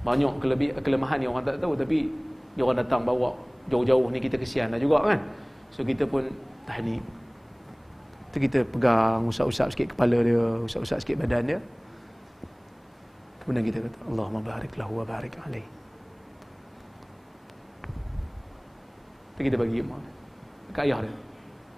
Banyak kelebih, kelemahan yang orang tak tahu. Tapi dia orang datang bawa jauh-jauh ni kita kesian lah juga kan. So kita pun tahnik. Tu kita pegang, usap-usap sikit kepala dia, usap-usap sikit badan dia. Kemudian kita kata, Allahumma barik lahu wa barik alaih. Tu kita bagi mak. Kat ayah dia.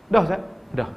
Dah tak? Dah.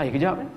Ayah kejap kan?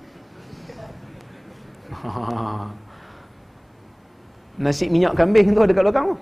Nasi minyak kambing tu ada kat belakang tu.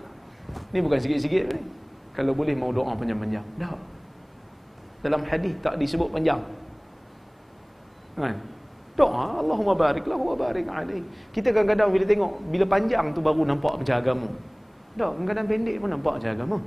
Ni bukan sikit-sikit ni. Kalau boleh mau doa panjang-panjang. Dah. Dalam hadis tak disebut panjang. Kan? Doa Allahumma barik lahu wa barik alaih. Kita kadang-kadang bila tengok bila panjang tu baru nampak macam agama. Dah, kadang-kadang pendek pun nampak macam agama.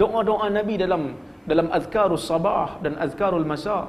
Doa-doa Nabi dalam dalam azkarus sabah dan azkarul masa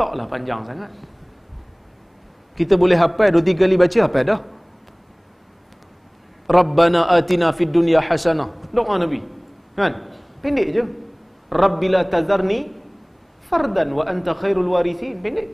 taklah panjang sangat. Kita boleh hafal dua tiga kali baca apa dah. Rabbana atina fid dunya hasanah. Doa Nabi. Kan? Pendek je. Rabbila tazarni fardan wa anta khairul warithin. Pendek.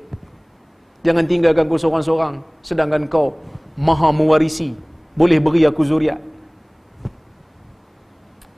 Jangan tinggalkan aku seorang-seorang sedangkan kau maha mewarisi. Boleh beri aku zuriat.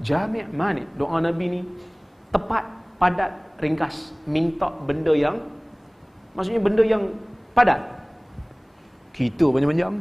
Jami' mani. Doa Nabi ni tepat, padat, ringkas. Minta benda yang maksudnya benda yang padat. Kita panjang-panjang.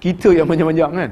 Kita yang panjang-panjang kan?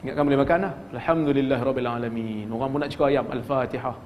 Ingatkan boleh makan lah. Alhamdulillah Rabbil Alamin. Orang pun nak cakap ayam. Al-Fatihah.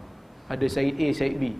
Ada Syed A, Syed B.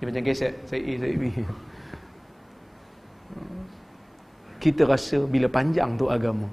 Dia macam keset. Syed A, Syed B. Kita rasa bila panjang tu agama.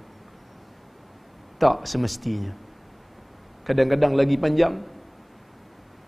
Tak semestinya. Kadang-kadang lagi panjang.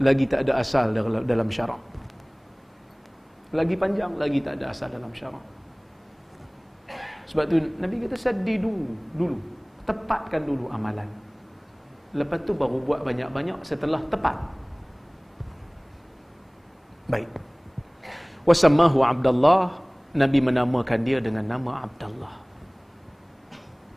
Lagi tak ada asal dalam syarak. Lagi panjang, lagi tak ada asal dalam syarak. Sebab tu Nabi kata sadidu dulu tepatkan dulu amalan. Lepas tu baru buat banyak-banyak setelah tepat. Baik. Wasamahu Abdullah. Nabi menamakan dia dengan nama Abdullah.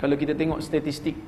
Kalau kita tengok statistik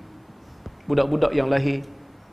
budak-budak yang lahir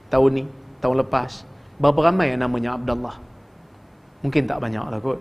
tahun ni tahun lepas berapa ramai yang namanya Abdullah? Mungkin tak banyak lah kot.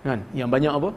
Kan? Yang banyak apa?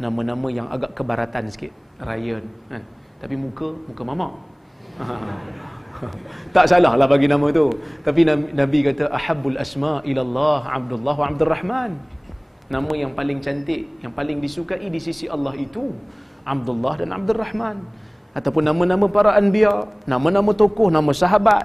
Nama-nama yang agak kebaratan sikit Ryan kan? Tapi muka muka mamak. Tak salah lah bagi nama tu. Tapi Nabi, kata ahabbul asma ilallah Abdullah wa Abdul Rahman nama yang paling cantik yang paling disukai di sisi Allah itu Abdullah dan Abdul Rahman ataupun nama-nama para anbiya nama-nama tokoh nama sahabat.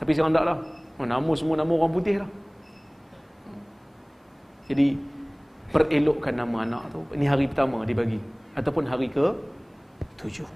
Tapi sekarang tak lah. Oh, nama semua nama orang putih lah. Jadi perelokkan nama anak tu. Ini hari pertama dibagi ataupun hari ke tujuh.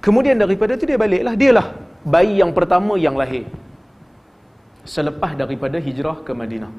Kemudian daripada tu dia baliklah. Dialah bayi yang pertama yang lahir. Selepas daripada hijrah ke Madinah.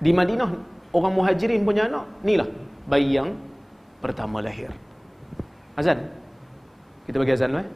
Di Madinah orang muhajirin punya anak. Inilah bayi yang pertama lahir. Azan. Kita bagi azan. Eh?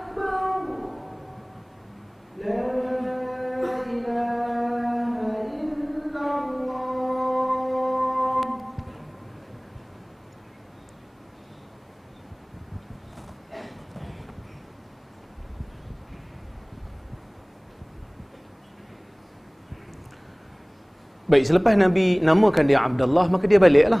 Baik, selepas Nabi namakan dia Abdullah, maka dia baliklah.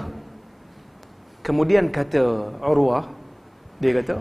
Kemudian kata Urwah, dia kata,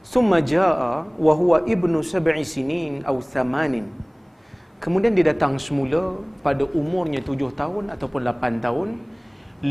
"Summa jaa wa huwa ibnu sab'i sinin aw thamanin." Kemudian dia datang semula pada umurnya tujuh tahun ataupun lapan tahun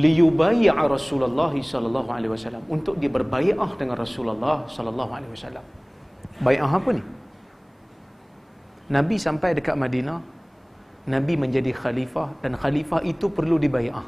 liyubayya Rasulullah sallallahu alaihi wasallam untuk dia berbaiat dengan Rasulullah sallallahu alaihi wasallam. Baiat apa ni? Nabi sampai dekat Madinah Nabi menjadi khalifah dan khalifah itu perlu dibayar.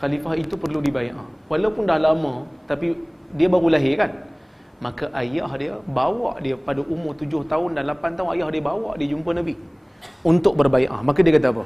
Khalifah itu perlu dibayar. Walaupun dah lama tapi dia baru lahir kan. Maka ayah dia bawa dia pada umur tujuh tahun dan lapan tahun ayah dia bawa dia jumpa Nabi untuk berbayar. Maka dia kata apa?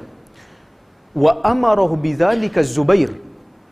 Wa amarahu bidzalika Zubair.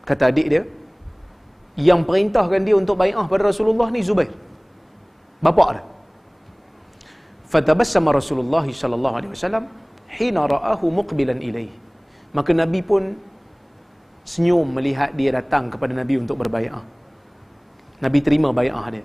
Kata adik dia yang perintahkan dia untuk bayar pada Rasulullah ni Zubair. Bapak dia. Fatabassama Rasulullah sallallahu alaihi wasallam hina ra'ahu muqbilan ilaih. Maka Nabi pun senyum melihat dia datang kepada Nabi untuk berbaiat. Nabi terima baiat dia.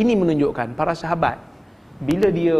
Ini menunjukkan para sahabat bila dia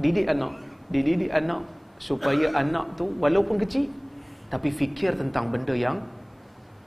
didik anak, dididik anak supaya anak tu walaupun kecil tapi fikir tentang benda yang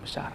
besar.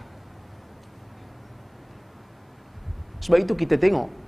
Sebab itu kita tengok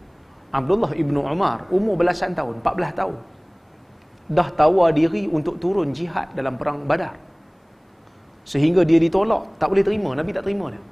Abdullah ibnu Umar umur belasan tahun 14 tahun. Dah tawar diri untuk turun jihad dalam perang badar. Sehingga dia ditolak. Tak boleh terima. Nabi tak terima dia.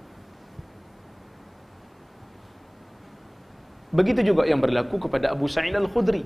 Begitu juga yang berlaku kepada Abu Sa'id Al-Khudri.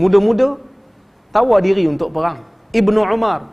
Muda-muda tawar diri untuk perang. Ibnu Umar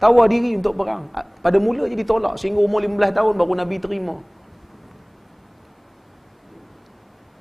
tawar diri untuk perang. Pada mula jadi tolak sehingga umur 15 tahun baru Nabi terima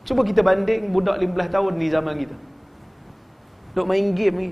Cuba kita banding budak 15 tahun di zaman kita. Duk main game ni.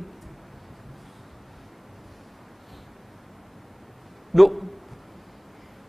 Duk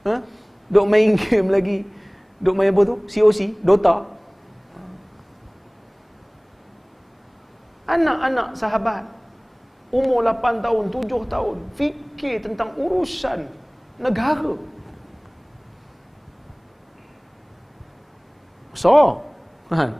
ha? Duk main game lagi. Duk main apa tu? COC, Dota. Anak-anak sahabat umur 8 tahun, 7 tahun fikir tentang urusan negara. So, Faham?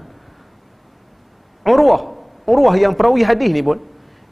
Urwah, Urwah yang perawi hadis ni pun,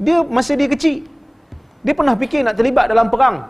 dia masa dia kecil, dia pernah fikir nak terlibat dalam perang.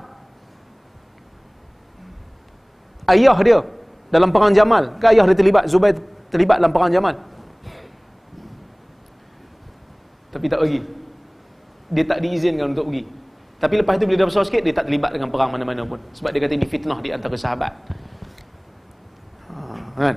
Ayah dia dalam perang Jamal, ke ayah dia terlibat, Zubair terlibat dalam perang Jamal. Tapi tak pergi. Dia tak diizinkan untuk pergi. Tapi lepas tu bila dah besar sikit, dia tak terlibat dengan perang mana-mana pun. Sebab dia kata ini fitnah di antara sahabat. Ha, kan?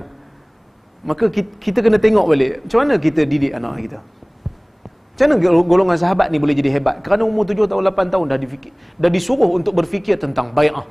Maka kita, kita kena tengok balik macam mana kita didik anak kita? Macam mana golongan sahabat ni boleh jadi hebat? Kerana umur 7 tahun 8 tahun dah difikir dah disuruh untuk berfikir tentang bai'ah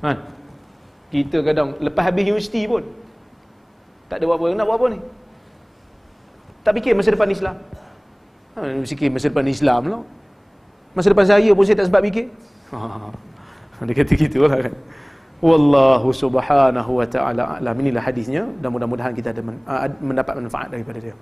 kan? Kita kadang lepas habis universiti pun tak ada apa-apa nak buat apa ni? Tak fikir masa depan Islam. Ha, fikir masa depan Islam lah. Masa depan saya pun saya tak sebab fikir. Ha, dia kata gitulah kan Wallahu subhanahu wa ta'ala a'lam. Inilah hadisnya dan mudah-mudahan kita ada uh, mendapat manfaat daripada dia.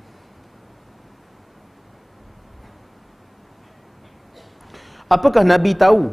Apakah Nabi tahu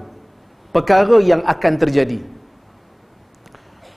perkara yang akan terjadi?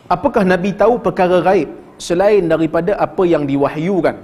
Apakah Nabi tahu perkara gaib selain daripada apa yang diwahyukan?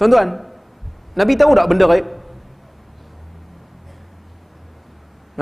Tuan-tuan, Nabi tahu tak benda gaib?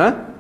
Ha?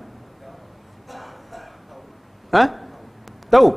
Ha? Tahu?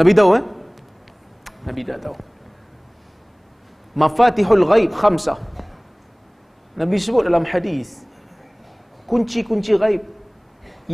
Nabi tahu eh? Nabi tak tahu. Mafatihul ghaib khamsah. Nabi sebut dalam hadis kunci-kunci ghaib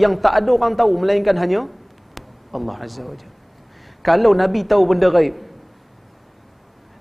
yang tak ada orang tahu melainkan hanya Allah Azza wa Jalla. Kalau Nabi tahu benda ghaib,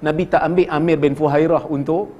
Nabi tak ambil Amir bin Fuhairah untuk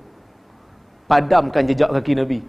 padamkan jejak kaki Nabi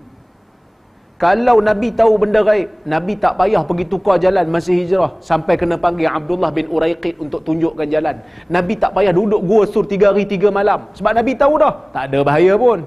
kalau Nabi tahu benda gaib Nabi tak payah pergi tukar jalan masa hijrah. Sampai kena panggil Abdullah bin Uraiqid untuk tunjukkan jalan. Nabi tak payah duduk gua sur tiga hari tiga malam. Sebab Nabi tahu dah. Tak ada bahaya pun.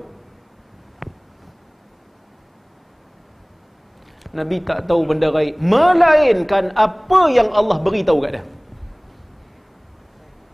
Nabi tak tahu benda gaib. Melainkan apa yang Allah beritahu kat dia.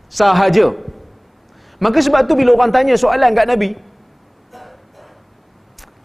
Sahaja. Maka sebab tu bila orang tanya soalan kat Nabi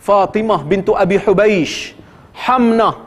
Fatimah bintu Abi Hubaish Hamnah.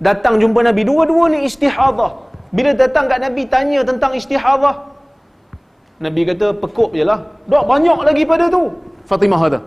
Datang jumpa Nabi. Dua-dua ni istihadah. Bila datang kat Nabi tanya tentang istihadah. Nabi kata pekuk je lah. Dok banyak lagi pada tu. Fatimah kata.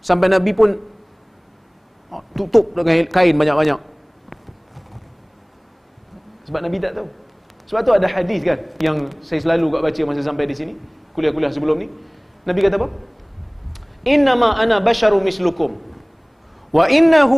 Sampai Nabi pun oh, tutup dengan kain banyak-banyak. Sebab Nabi tak tahu. Sebab tu ada hadis kan yang saya selalu kat baca masa sampai di sini kuliah-kuliah sebelum ni. Nabi kata apa إنما أنا بشر مثلكم. وإنه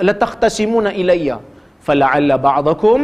لتختصمون إلي. فلعل بعضكم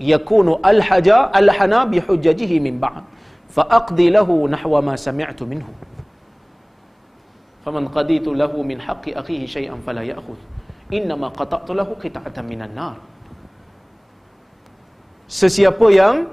يكون ألحج ألحنا بحججه من بعض فأقضي له نحو ما سمعت منه. فمن قضيت له من حق أخيه شيئا فلا يأخذ. إنما قطعت له قطعة من النار. Sesiapa yang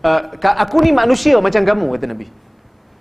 uh, Aku ni manusia macam kamu kata Nabi.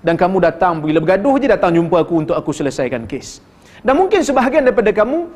Dan kamu datang bila bergaduh je datang jumpa aku untuk aku selesaikan kes. Dan mungkin sebahagian daripada kamu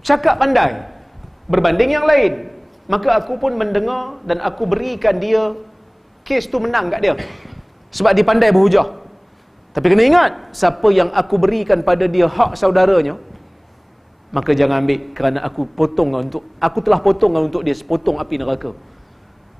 cakap pandai berbanding yang lain. Maka aku pun mendengar dan aku berikan dia kes tu menang kat dia. Sebab dia pandai berhujah. Tapi kena ingat siapa yang aku berikan pada dia hak saudaranya maka jangan ambil kerana aku potong untuk aku telah potong untuk dia sepotong api neraka.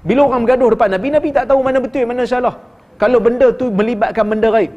Bila orang bergaduh depan Nabi Nabi tak tahu mana betul mana salah kalau benda tu melibatkan benda gaib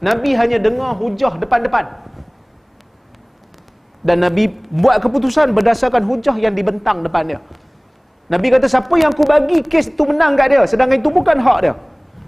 Nabi hanya dengar hujah depan-depan. Dan Nabi buat keputusan berdasarkan hujah yang dibentang depan dia. Nabi kata siapa yang aku bagi kes tu menang kat dia sedangkan itu bukan hak dia.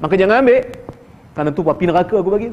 Maka jangan ambil. Kerana tu api neraka aku bagi.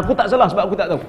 Aku tak salah sebab aku tak tahu.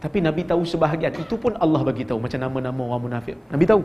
Tapi Nabi tahu sebahagian. Itu pun Allah bagi tahu macam nama-nama orang munafik. Nabi tahu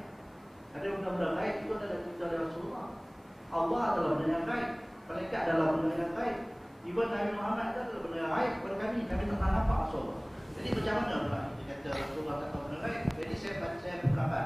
benda-benda gaib itu adalah cerita dari Rasulullah. Allah adalah benda yang gaib. Malaikat adalah benda yang gaib. Ibu Nabi Muhammad itu adalah benda yang gaib kepada kami. Kami tak pernah nampak Rasulullah. Jadi macam mana pula kita kata Rasulullah tak tahu benda gaib? Jadi saya saya berpendapat.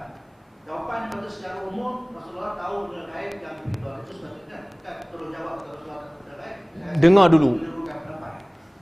Jawapan yang kata secara umum Rasulullah tahu benda gaib yang begitu. Itu sebetulnya bukan tolong jawab kata Rasulullah tak tahu benda gaib. Dengar dulu.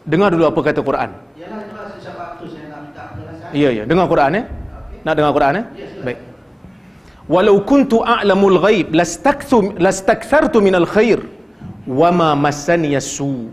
Dengar dulu apa kata Quran. Yalah itulah sebab itu saya nak minta penjelasan. Ya ya, dengar Quran eh. Nak dengar Quran eh? Ya, Baik walau kuntu a'lamul ghaib lastakthu lastakthartu minal khair wama massani yasu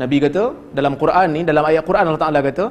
Nabi kata dalam Quran ni dalam ayat Quran Allah Taala kata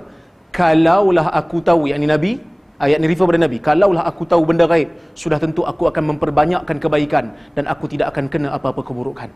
kalaulah aku tahu yakni Nabi ayat ni refer pada Nabi kalaulah aku tahu benda gaib sudah tentu aku akan memperbanyakkan kebaikan dan aku tidak akan kena apa-apa keburukan.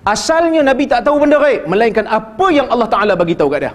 Asalnya Nabi tak tahu benda gaib melainkan apa yang Allah Taala bagi tahu kat dia.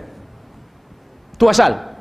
Tu asal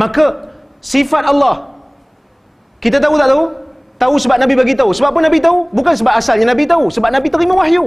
maka sifat Allah. Kita tahu tak tahu? Tahu sebab Nabi bagi tahu. Sebab apa Nabi tahu? Bukan sebab asalnya Nabi tahu. Sebab Nabi terima wahyu.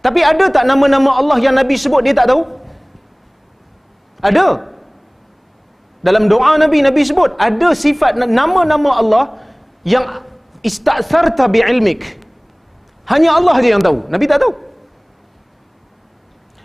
Tapi ada tak nama-nama Allah yang Nabi sebut dia tak tahu? Ada. Dalam doa Nabi Nabi sebut ada sifat nama-nama Allah yang istaksarta bi'ilmik hanya Allah saja yang tahu. Nabi tak tahu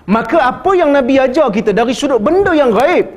Maka apa yang Nabi ajar kita dari sudut benda yang gaib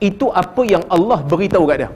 itu apa yang Allah beritahu kat dia.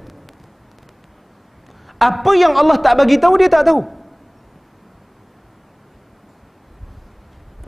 Apa yang Allah tak bagi tahu dia tak tahu.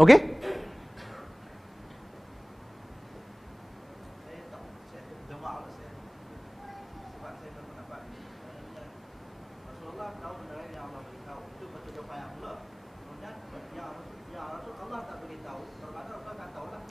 Okey?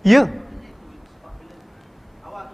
Ya.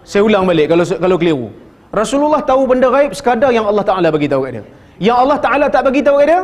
Saya ulang balik kalau kalau keliru. Rasulullah tahu benda gaib sekadar yang Allah Taala bagi tahu kat dia. Yang Allah Taala tak bagi tahu kat dia,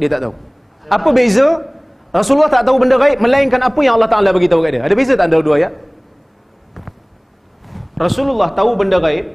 dia tak tahu. Apa beza? Rasulullah tak tahu benda gaib melainkan apa yang Allah Taala bagi tahu kat dia. Ada beza tak antara dua ayat? Rasulullah tahu benda gaib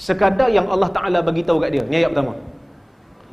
sekadar yang Allah Taala bagi tahu kat dia. Ni ayat pertama.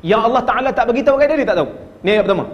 Yang Allah Taala tak bagi tahu kat dia dia tak tahu. Ni ayat pertama.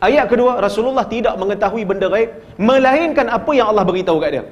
Ayat kedua, Rasulullah tidak mengetahui benda gaib melainkan apa yang Allah bagi tahu kat dia.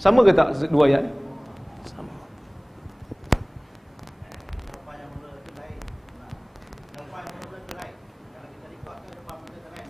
Sama ke tak dua ayat ni? Sama.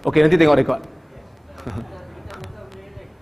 Okey, nanti tengok rekod.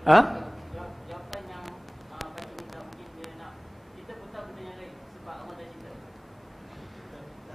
ha? cerita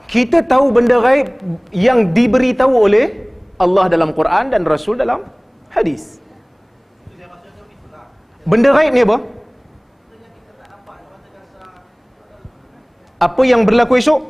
Kita tahu benda gaib yang diberitahu oleh Allah dalam Quran dan Rasul dalam hadis. Benda gaib ni apa? Apa yang berlaku esok?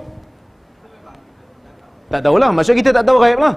Tak tahulah. Maksud kita tak tahu gaib lah.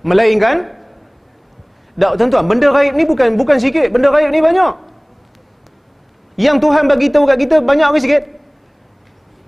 Melainkan tak tuan-tuan, benda gaib ni bukan bukan sikit. Benda gaib ni banyak. Yang Tuhan bagi tahu kat kita banyak ke sikit?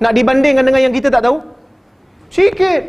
Nak dibandingkan dengan yang kita tak tahu? Sikit.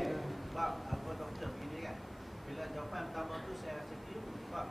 sebab apa doktor begini kan. Bila jawapan pertama tu saya rasa keliru sebab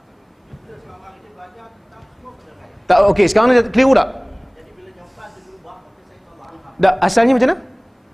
kita selama ini belajar tentang semua benda lain. Tak okey, sekarang ni keliru tak? Jadi bila jawapan tu berubah maka saya tolak. Tak, asalnya macam mana?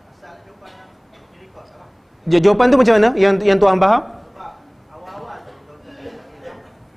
Asal jawapan yang direkod salah. Ja- Jawapan tu macam mana? Yang yang tuan faham? Sebab awal-awal tu doktor saya kata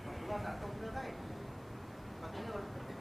Rasulullah tak tahu benda lain. Maksudnya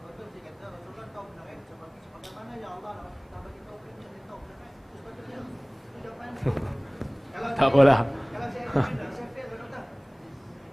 doktor saya kata Rasulullah tahu benda lain sebab sebagaimana yang Allah dalam kitab bagi tahu kita dia tahu benda lain. Itu sepatutnya itu jawapan. Kalau Tak saya- apalah. Kalau saya saya.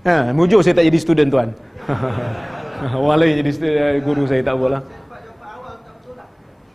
Ha, mujuk saya tak jadi student tuan. orang lain jadi student, guru saya tak apalah. Lah.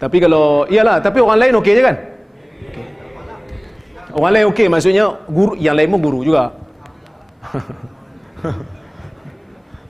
Tapi kalau iyalah, tapi orang lain okey je kan? Okey. Orang lain okey maksudnya guru yang lain pun guru juga.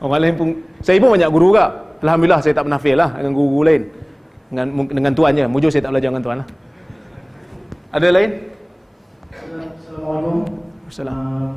orang lain pun saya pun banyak guru juga. Alhamdulillah saya tak pernah fail lah dengan guru-guru lain. Dengan dengan tuan je. Mujur saya tak belajar dengan tuan lah. Ada lain? Assalamualaikum. Assalam. Um,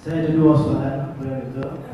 saya ada dua soalan kepada.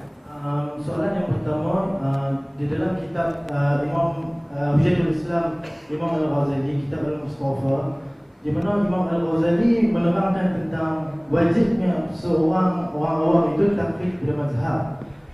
Um, soalan yang pertama uh, di dalam kitab uh, Imam uh, Hujjatul Islam Imam Al-Ghazali kitab Al-Mustafa di mana Imam Al-Ghazali menerangkan tentang wajibnya seorang orang awam itu taklid pada mazhab.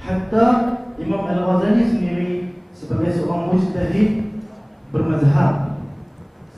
Hatta Imam Al-Ghazali sendiri sebagai seorang mujtahid bermazhab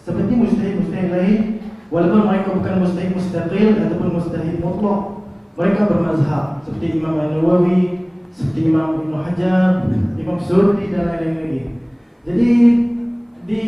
seperti mustahid-mustahid lain walaupun mereka bukan mustahid mustaqil ataupun mustahid mutlak mereka bermazhab seperti Imam An-Nawawi seperti Imam Ibn Hajar Imam Surdi dan lain-lain lagi jadi di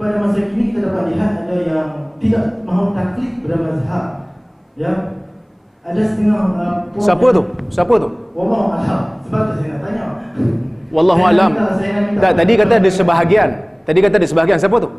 pada masa kini kita dapat lihat ada yang tidak mahu taklid bermazhab ya ada setengah uh, Siapa tu? Siapa tu? Wallahu a'lam sebab tu saya nak tanya Wallahu alam. Tak, tadi kata ada sebahagian. Tadi kata ada sebahagian. Siapa tu?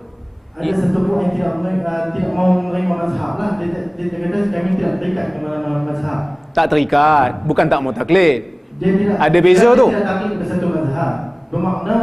ada satu puak yang tidak uh, tidak mau menerima mazhab lah dia, dia, dia, kata kami tidak terikat ke mana mazhab Tak terikat. Bukan tak mau taklid. Dia tidak Ada beza dia tu. taklid pada satu mazhab bermakna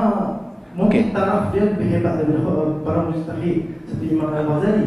mungkin Okey. taraf dia lebih hebat daripada para mustahid seperti Imam Al-Ghazali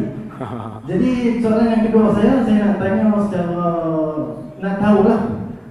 jadi soalan yang kedua saya saya nak tanya secara nak tahulah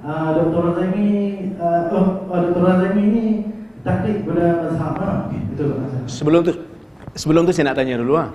uh, Dr. Razami uh, oh, oh, Dr. Razami ni taklid pada mazhab mana betul tak? Sebelum tu sebelum tu saya nak tanya dulu ah.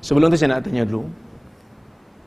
Sebelum tu saya nak tanya dulu.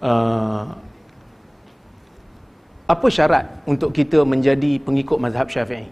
Uh, apa syarat untuk kita menjadi pengikut mazhab Syafi'i?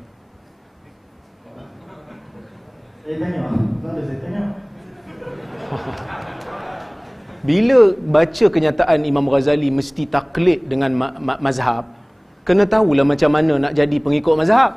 saya tanya tak ada saya tanya Bila baca kenyataan Imam Ghazali mesti taklid dengan ma- ma- mazhab, kena tahulah macam mana nak jadi pengikut mazhab.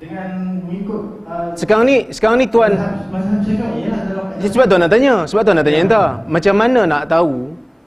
dengan mengikut uh, Sekarang ni sekarang ni tuan mazhab, mazhab Syafi'i lah dalam sebab tuan nak tanya, sebab tuan nak tanya entah. Macam mana nak tahu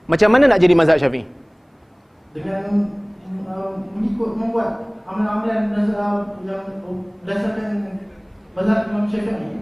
macam mana nak jadi mazhab Syafi'i? Dengan uh, mengikut membuat amalan-amalan dasar yang berdasarkan mazhab Imam Syafi'i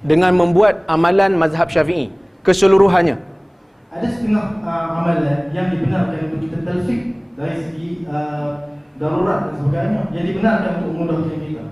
Dengan membuat amalan mazhab Syafi'i keseluruhannya. ada setengah uh, amalan yang dibenarkan untuk kita talfik dari segi uh, darurat dan sebagainya yang dibenarkan untuk memudahkan kita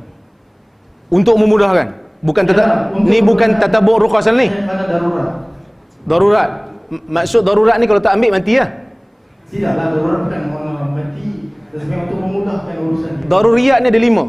Untuk memudahkan. Bukan tetap Ya, ni bukan tatabuk rukhsah ni. Darurat Darurat. Maksud darurat ni kalau tak ambil mati lah. Tidaklah darurat bukan orang mati tetapi untuk memudahkan urusan kita Daruriyat ni ada lima.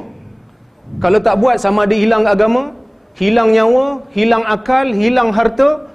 Kalau tak buat sama ada hilang agama, hilang nyawa, hilang akal, hilang harta,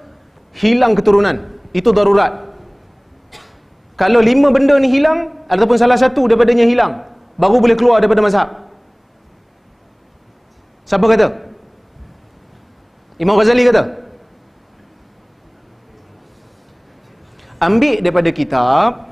hilang keturunan. Itu darurat. Kalau lima benda ni hilang ataupun salah satu daripadanya hilang, baru boleh keluar daripada mazhab. Siapa kata? Imam Ghazali kata. Ambil daripada kitab,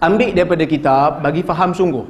ambil daripada kitab bagi faham sungguh.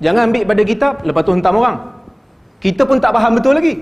Jangan ambil daripada kitab lepas tu hentam orang. Kita pun tak faham betul lagi.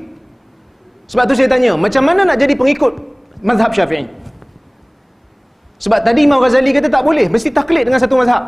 Sebab tu saya tanya, macam mana nak jadi pengikut mazhab Syafi'i? Sebab tadi Imam Ghazali kata tak boleh, mesti taklid dengan satu mazhab.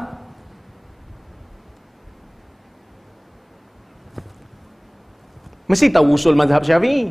Mesti tahu usul mazhab Syafi'i.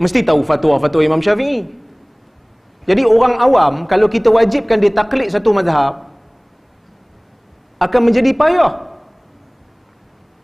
Mesti tahu fatwa-fatwa Imam Syafi'i. Jadi orang awam kalau kita wajibkan dia taklid satu mazhab akan menjadi payah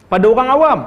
pada orang awam.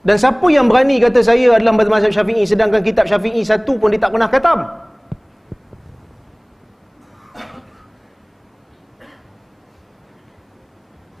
Dan siapa yang berani kata saya adalah mazhab Syafi'i sedangkan kitab Syafi'i satu pun dia tak pernah khatam?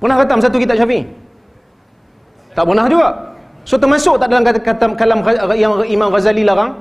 Pernah khatam satu kitab Syafi'i? Tak pernah juga. So termasuk tak dalam kata, kata kalam yang Imam Ghazali larang?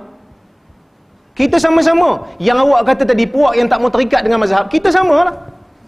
Kita sama-sama. Yang awak kata tadi puak yang tak mau terikat dengan mazhab, kita sama lah.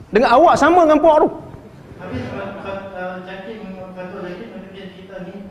Dengan awak sama dengan puak tu. Kita ni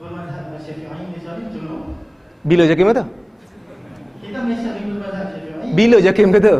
bermazhab Syafi'i misalnya jenuh. Bila Jakim kata? Kita Malaysia ni bermazhab Syafi'i. Bila Jakim kata?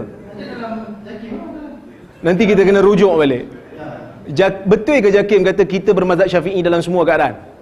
Nanti kita kena rujuk balik. Ya, Jak, betul ke Jakim kata kita bermazhab Syafi'i dalam semua keadaan?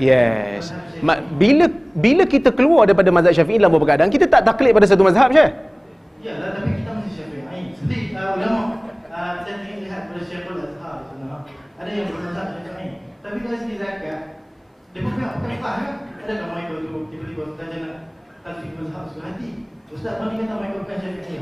Yes. Mazhab bila bila kita keluar daripada mazhab Syafi'i dalam beberapa keadaan, kita tak taklid pada satu mazhab je. Iyalah, tapi kita mesti Syafi'i. Seperti uh, ulama, uh, saya ingin lihat pada Syekhul Azhar di sana. Ada yang bermazhab Syafi'i. Tapi dari segi zakat, dia bukan bukan sah kan? Adakah mereka tu tiba-tiba saja nak tasfik mazhab hati? Ustaz, mana kata mereka bukan Syafi'i?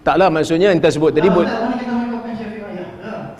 Taklah maksudnya entah sebut tadi Ah, buat Ustaz, mana kata mereka bukan Syafi'i?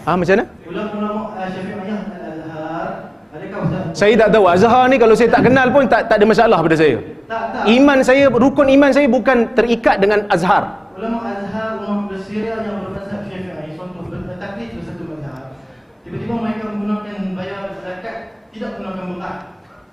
Ah macam mana? Ulama-ulama uh, Syafi'i Al-Azhar, adakah Ustaz? Saya tak tahu Azhar ni kalau saya tak kenal pun tak tak ada masalah pada saya. Tak, tak. Iman saya rukun iman saya bukan terikat dengan Azhar. Ulama Azhar, ulama bersyariah yang bermazhab Syafi'i, contoh bertaklid ke satu mazhab. Tiba-tiba mereka menggunakan bayar zakat tidak menggunakan berat.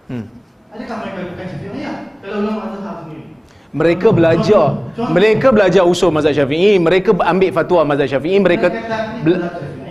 Hmm. Adakah mereka bukan Syafi'i? Ya. Kalau ulama Azhar sendiri. Mereka belajar mereka belajar usul mazhab Syafi'i, mereka ambil fatwa mazhab Syafi'i, mereka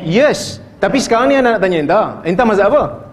Yes, tapi sekarang ni anak nak tanya entah. Entah mazhab apa?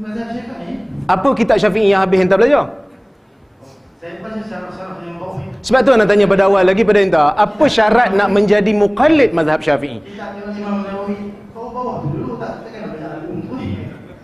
Mazhab Syafi'i, Apa kitab Syafi'i yang habis entah belajar? Sebab tu anak tanya pada awal lagi pada entah, apa syarat nak menjadi muqallid mazhab Syafi'i? Tak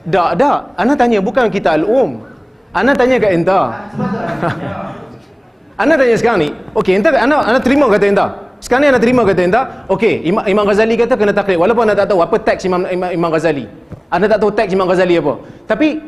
nak. Tak. Anak tanya bukan kitab al-um. Anak tanya kat entah. Ah. Anak tanya sekarang ni, okey, entah anak anak terima kata entah. Sekarang ni anak terima kata entah. Okey, Imam, Imam Ghazali kata kena taklid walaupun anak tak tahu apa teks Imam Imam, Imam Ghazali. Anak tak tahu teks Imam Ghazali apa. Tapi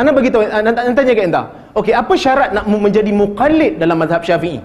anak bagi tahu anak tanya kat entah. Okey, apa syarat nak menjadi muqallid dalam mazhab Syafi'i?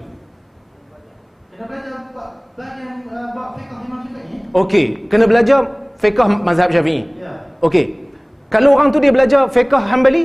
Kena belajar bab uh, bab fiqh Imam Syafi'i. Okey, kena belajar fiqh mazhab Syafi'i. Ya. Okey. Kalau orang tu dia belajar fiqh Hanbali,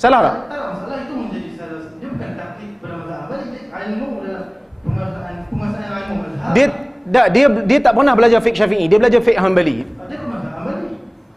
salah tak? Tak ada itu menjadi salah dia bukan taklid pada mazhab balik ilmu adalah penguasaan penguasaan ilmu mazhab. Dia tak dia dia tak pernah belajar fiqh Syafi'i, dia belajar fiqh Hanbali.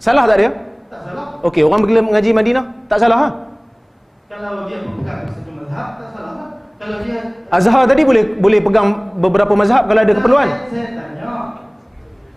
Dia. Salah tak dia? Tak salah. Okey, orang pergi mengaji Madinah, tak salah ha? Kalau dia berpegang satu mazhab tak salah lah. Kalau dia Azhar tadi boleh boleh pegang beberapa mazhab kalau ada keperluan. Saya, saya tanya.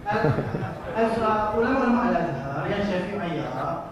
Al- Ulama-ulama Al-Azhar yang Syafi'iyah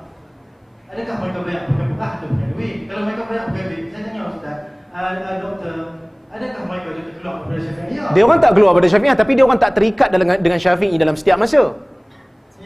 Adakah mereka banyak pakai atau pakai duit? Kalau mereka banyak pakai duit, saya tanya Ustaz, uh, uh, doktor, adakah mereka juga keluar daripada Syafi'iyah? Dia orang tak keluar pada Syafi'iyah tapi dia orang tak terikat dengan dengan Syafi'i dalam setiap masa.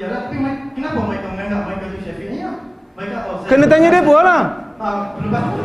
Yalah, tapi kenapa mereka menganggap mereka itu Syafi'iyah? Mereka oh, saya- Kena tanya dia pun lah. Ah, lepas tu,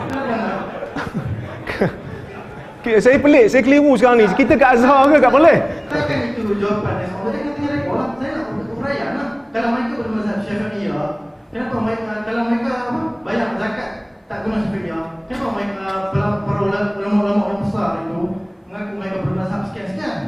saya pelik, saya keliru sekarang ni. Kita kat Azhar ke kat boleh? Takkan itu jawapan. Dia kena tanya rekod lah. Saya nak uraian lah. Kalau mereka bermazhab Syafi'iyah, kenapa mereka, kalau mereka apa, bayar zakat tak guna Syafi'iyah, kenapa mereka, para, para ulama- ulama-ulama yang besar itu, mengaku mereka bermazhab sekian-sekian?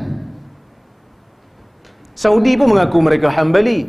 Saudi pun mengaku mereka Hanbali.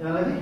Lagi?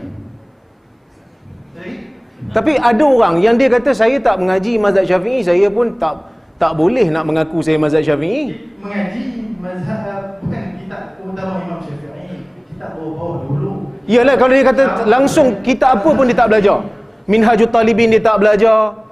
Tapi ada orang yang dia kata saya tak mengaji mazhab Syafi'i, saya pun tak tak boleh nak mengaku saya mazhab Syafi'i. Mengaji mazhab, bukan kitab utama Imam Syafi'i. kitab bawah-bawah dulu. Iyalah kalau dia kata langsung kita apa pun dia tak belajar. Minhajut Talibin dia tak belajar.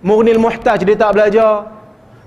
Mughnil Muhtaj dia tak belajar.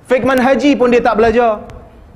Fiqh Haji pun dia tak belajar.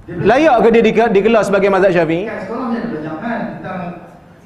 Layak ke dia di- digelar sebagai mazhab Syafi'i? Kan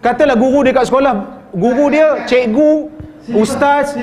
Katalah guru dia kat sekolah, guru dia, cikgu, ustaz,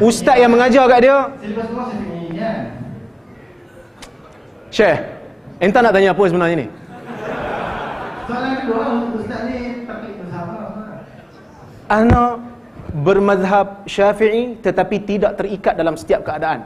ustaz yang mengajar kat dia. kan. Syekh, entah nak tanya apa sebenarnya ni? Soalan kedua lah, ustaz ni tapi bersama. Ana bermazhab Syafi'i tetapi tidak terikat dalam setiap keadaan.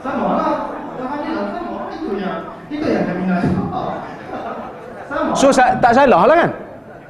Sama lah. Sama je lah. Sama. Itu yang itu yang kami nak sama. So sa- tak salah lah kan?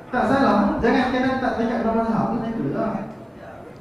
tak salah. Jangan kena tak terikat dalam mazhab. Itu lah.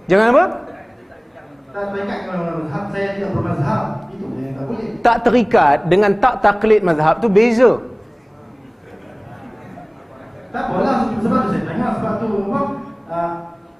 Jangan apa? Tak terikat dalam mazhab. Saya tidak bermazhab. Itu yang tak boleh. Tak terikat dengan tak taklid mazhab tu beza. Tak apalah sebab tu saya tanya sebab tu apa uh,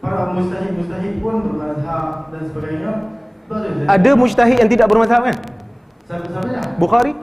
para mustahid-mustahid pun bermazhab dan sebagainya. Ada mujtahid yang tidak bermazhab kan? Siapa siapa dia? Bukhari?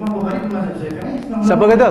Setengah Siapa kata?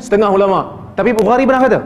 Setengah ulama. Tapi Bukhari pernah kata?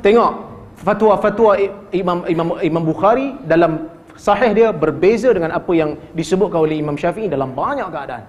Tengok fatwa-fatwa Imam Imam Imam Bukhari dalam sahih dia berbeza dengan apa yang disebutkan oleh Imam Syafi'i dalam banyak keadaan.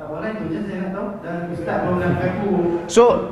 Tak boleh itu je saya nak tahu dan ustaz pun dah mengaku So-.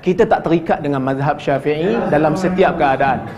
Kita tak terikat dengan mazhab Syafi'i dalam setiap keadaan.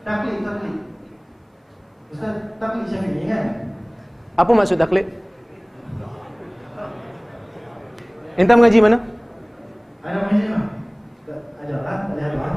Taklid, taklid. Ustaz taklid Syafi'i kan? Apa maksud taklid? Entah mengaji mana? Ada macam mana? Ada lah, tak ada apa.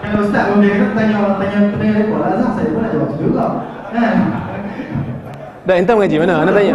Kalau ustaz pun dia kata tanya tanya pendengar rekod lah, saya pun nak jawab juga. Kan? Dah entah mengaji mana? Anda tanya.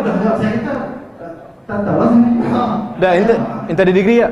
Tak- tahu lah. Dah entah entah ada degree tak?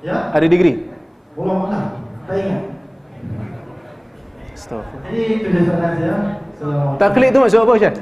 Ya? Ada degree? Belum lah. Tak ingat. Astaghfirullah. Jadi itu dia soalan saya. So, Taklid tu maksud apa Syed?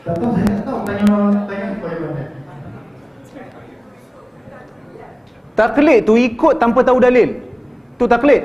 tak tahu saya tak tahu tanya tanya kepada mana. Taklid tu ikut tanpa tahu dalil. Tu taklid.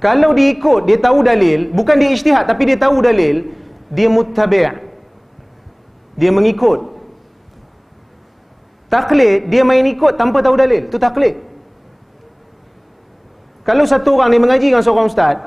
Kalau dia ikut, dia tahu dalil, bukan dia ijtihad tapi dia tahu dalil, dia muttabi'. Dia mengikut. Taklid, dia main ikut tanpa tahu dalil. Tu taklid. Kalau satu orang dia mengaji dengan seorang ustaz,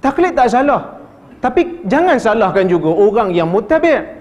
taklid tak salah. Tapi jangan salahkan juga orang yang muttabi'.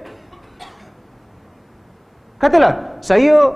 Katalah, saya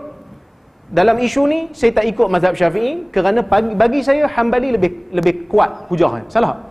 dalam isu ni saya tak ikut mazhab Syafi'i kerana bagi, saya Hambali lebih lebih kuat hujahnya. Salah?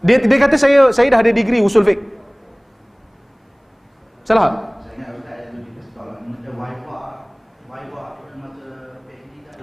Dia dia kata saya saya dah ada degree usul fiqh. Salah? tak? Saya tak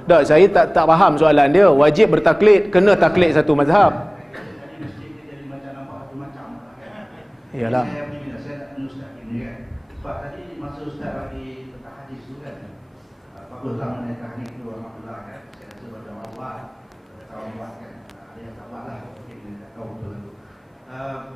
Tak, saya tak tak faham soalan dia. Wajib bertaklid, kena taklid satu mazhab. Iyalah. Saya pergi nak saya nak tanya Ustaz ini Sebab tadi masa Ustaz bagi tentang hadis tu kan Bagus mengenai tahnik tu Alhamdulillah kan Saya rasa pada Allah Kawan buat kan Ah, Ada yang sabar lah Mungkin dia tak tahu betul tu Ah,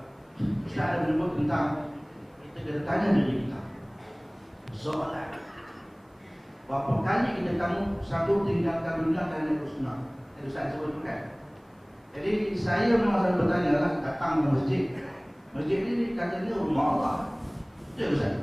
Ustaz ada menyebut tentang Kita kena tanya diri kita. Soalan. Berapa kali kita kamu Satu tinggalkan dunia dan ikut sunnah Itu Ustaz sebut tu kan? Jadi saya memang selalu bertanya lah Datang ke masjid. Masjid ini katanya rumah Allah. Betul Ustaz?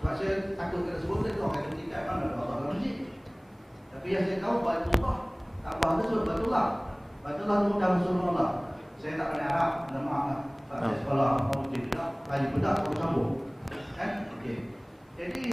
Sebab saya takut kena sebut tahu kata tidak Mana ada Allah dalam masjid. Tapi yang saya tahu Baitullah. Kaabah itu sebut Baitullah. Baitullah itu mudah masuk rumah Allah Saya tak pernah Arab Minta maaf lah Sebab saya sekolah Kamu tidak Lagi bedak Kamu sambung Okey. Jadi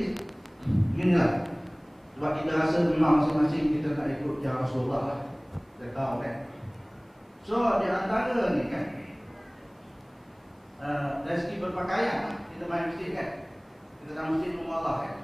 Inilah Sebab kita rasa memang masing-masing Kita nak ikut Jalan Rasulullah lah. Kita tahu kan? So di antara ni kan? Uh, dari segi berpakaian kita main masjid kan? Kita dalam masjid rumah Allah kan?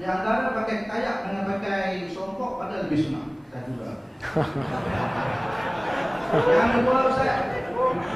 Di antara pakai kayak dengan pakai songkok pada lebih senang. Saya juga yang kedua Ustaz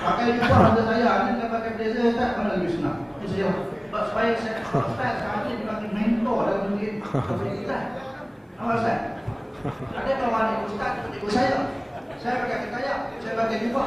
pakai jubah pada saya. Ni dengan pakai blazer Ustaz mana lebih senang? Saja sebab supaya saya Ustaz sekarang ni dipanggil mentor dalam masjid kita nampak Ustaz? Ada kawan ikut Ustaz ikut saya. Saya pakai kayak saya pakai jubah.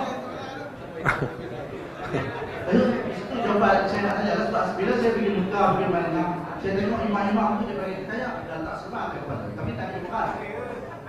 Itu jawapan saya nak tanya. Lah bila saya pergi Mekah pergi Madinah Saya tengok imam-imam tu dia bagi kaya dan tak sebab ke kepada. Tapi tak ada.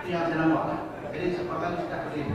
Itu yang saya nampak. Jadi kita tak boleh.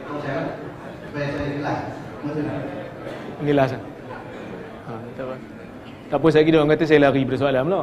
Itu saya. Supaya saya jelas. Inilah sah. Ha, tak apa. Tak apa saya kira orang kata saya lari pada soalan pula.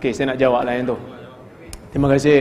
Okey, saya nak jawab lah yang tu. Terima kasih.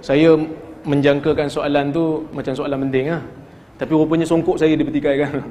Saya menjangkakan soalan tu macam soalan penting lah. Tapi rupanya songkok saya dipertikaikan.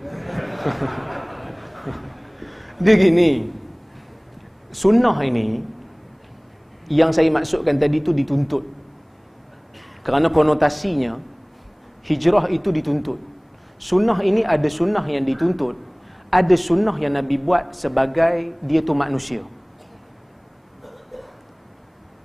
Dia gini. Sunnah ini yang saya maksudkan tadi tu dituntut. Kerana konotasinya hijrah itu dituntut. Sunnah ini ada sunnah yang dituntut. Ada sunnah yang Nabi buat sebagai dia tu manusia.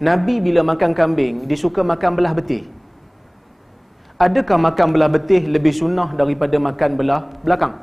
Nabi bila makan kambing, dia suka makan belah betih. Adakah makan belah betih lebih sunnah daripada makan belah belakang?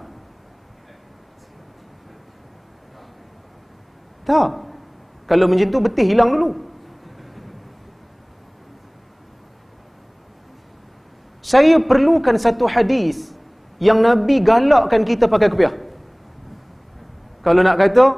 Tak. Kalau macam tu betih hilang dulu. Saya perlukan satu hadis yang Nabi galakkan kita pakai kepiah. Kalau nak kata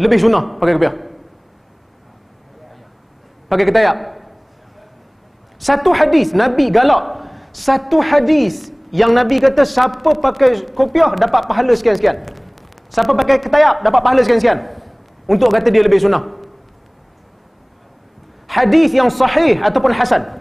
lebih sunnah pakai kepiah. Pakai ketayap. Satu hadis Nabi galak. Satu hadis yang Nabi kata siapa pakai kopiah dapat pahala sekian-sekian. Siapa pakai ketayap dapat pahala sekian-sekian. Untuk kata dia lebih sunnah. Hadis yang sahih ataupun hasan.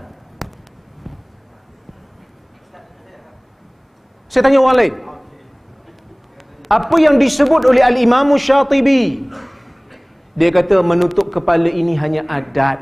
Saya tanya orang lain. Apa yang disebut oleh Al-Imam Syatibi? Dia kata menutup kepala ini hanya adat.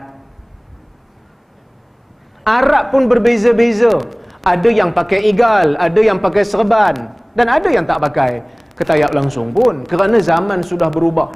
Arab pun berbeza-beza. Ada yang pakai igal, ada yang pakai serban dan ada yang tak pakai ketayap langsung pun kerana zaman sudah berubah.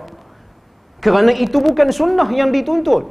Kerana itu bukan sunnah yang dituntut.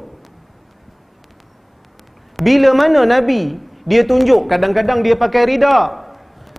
Bila mana Nabi dia tunjuk kadang-kadang dia pakai rida,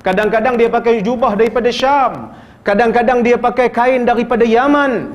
kadang-kadang dia pakai jubah daripada Syam, kadang-kadang dia pakai kain daripada Yaman,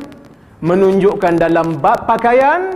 menunjukkan dalam bab pakaian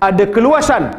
ada keluasan.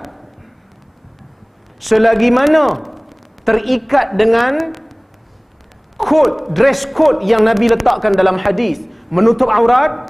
Selagi mana terikat dengan kod dress code yang Nabi letakkan dalam hadis menutup aurat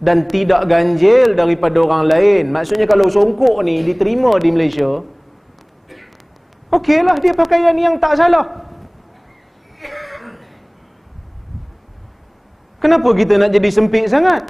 dan tidak ganjil daripada orang lain. Maksudnya kalau songkok ni diterima di Malaysia, okeylah dia pakaian yang tak salah. Kenapa kita nak jadi sempit sangat?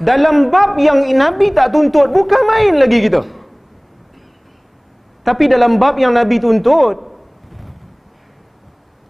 Dalam bab yang Nabi tak tuntut, bukan main lagi kita. Tapi dalam bab yang Nabi tuntut,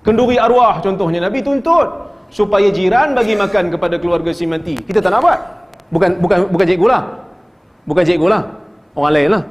kenduri arwah contohnya, Nabi tuntut supaya jiran bagi makan kepada keluarga si mati. Kita tak nak buat. Bukan bukan bukan cikgu lah. Bukan cikgu lah. Orang lain lah.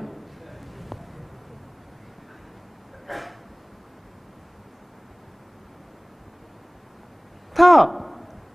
Tak.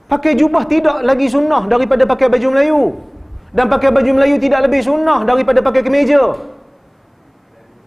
Pakai jubah tidak lagi sunnah daripada pakai baju Melayu. Dan pakai baju Melayu tidak lebih sunnah daripada pakai kemeja.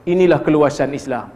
Inilah keluasan Islam.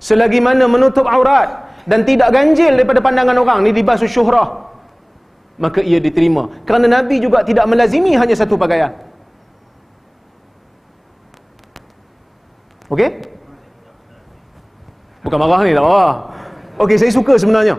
Selagi mana menutup aurat dan tidak ganjil daripada pandangan orang ni libas syuhrah maka ia diterima kerana nabi juga tidak melazimi hanya satu pakaian okey bukan marah ni marah okey saya suka sebenarnya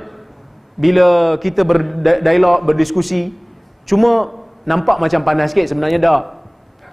bila kita berdialog berdiskusi cuma nampak macam panas sikit sebenarnya dah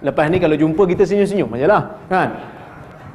lepas ni kalau jumpa kita senyum-senyum ajalah kan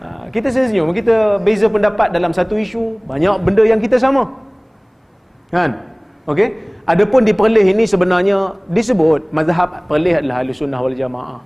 Ha, kita senyum, kita beza pendapat dalam satu isu, banyak benda yang kita sama. Kan? Okey? Adapun di Perlis ini sebenarnya disebut mazhab Perlis adalah Ahlus Sunnah wal Jamaah.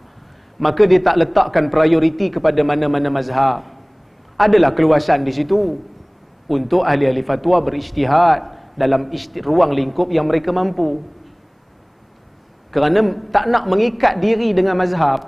Maka dia tak letakkan prioriti kepada mana-mana mazhab. Adalah keluasan di situ untuk ahli-ahli fatwa berijtihad dalam ruang lingkup yang mereka mampu. Kerana tak nak mengikat diri dengan mazhab,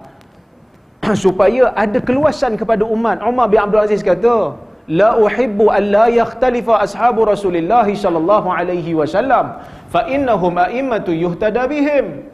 supaya ada keluasan kepada umat. Umar bin Abdul Aziz kata, "La uhibbu an la yakhtalifa ashabu Rasulillah sallallahu alaihi wasallam, fa innahum a'immatu yuhtada bihim.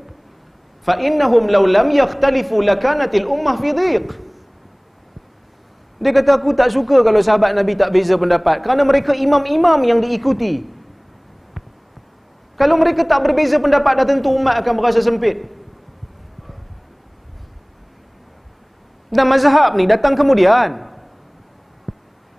Fa innahum law lam yakhtalifu lakanatil ummah fi dhiq." Dia kata aku tak suka kalau sahabat Nabi tak beza pendapat kerana mereka imam-imam yang diikuti. Kalau mereka tak berbeza pendapat dah tentu umat akan merasa sempit. Dan mazhab ni datang kemudian.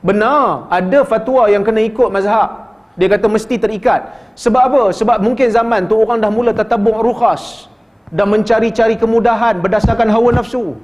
Benar, ada fatwa yang kena ikut mazhab. Dia kata mesti terikat. Sebab apa? Sebab mungkin zaman tu orang dah mula tertabung rukhas dan mencari-cari kemudahan berdasarkan hawa nafsu.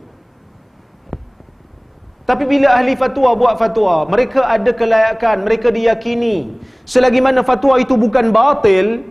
Tapi bila ahli fatwa buat fatwa, mereka ada kelayakan, mereka diyakini. Selagi mana fatwa itu bukan batil,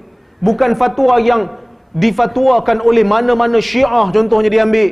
bukan fatwa yang difatwakan oleh mana-mana syiah contohnya diambil.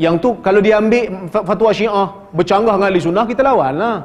Yang tu kalau diambil fatwa syiah bercanggah dengan ahli sunnah, kita lawan lah.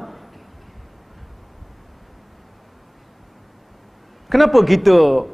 Kenapa kita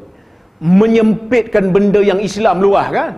menyempitkan benda yang Islam luah kan?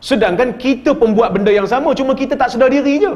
Sedangkan kita pembuat benda yang sama, cuma kita tak sedar diri je.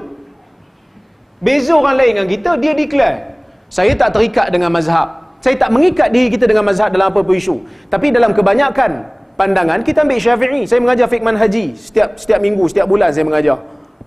Beza orang lain dengan kita, dia declare. Saya tak terikat dengan mazhab. Saya tak mengikat diri kita dengan mazhab dalam apa-apa isu. Tapi dalam kebanyakan pandangan, kita ambil syafi'i. Saya mengajar fikman haji. Setiap setiap minggu, setiap bulan saya mengajar.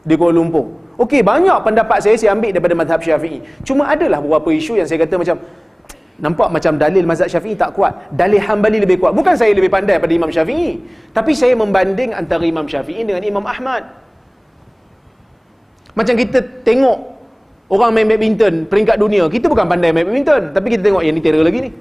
Di Kuala Lumpur. Okey, banyak pendapat saya, saya ambil daripada mazhab syafi'i. Cuma adalah beberapa isu yang saya kata macam, Nampak macam dalil mazhab syafi'i tak kuat. Dalil hambali lebih kuat. Bukan saya lebih pandai pada Imam Syafi'i. Tapi saya membanding antara Imam Syafi'i dengan Imam Ahmad. Macam kita tengok orang main badminton peringkat dunia. Kita bukan pandai main badminton. Tapi kita tengok yang ni terror lagi ni.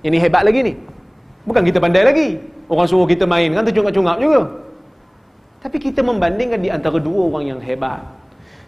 Yang ni hebat lagi ni. Bukan kita pandai lagi. Orang suruh kita main kan tercungap-cungap juga. Tapi kita membandingkan di antara dua orang yang hebat.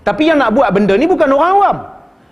Tapi yang nak buat benda ni bukan orang awam.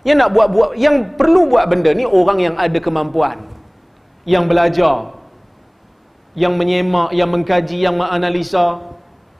Yang nak buat buat yang perlu buat benda ni orang yang ada kemampuan. Yang belajar. Yang menyemak, yang mengkaji, yang menganalisa.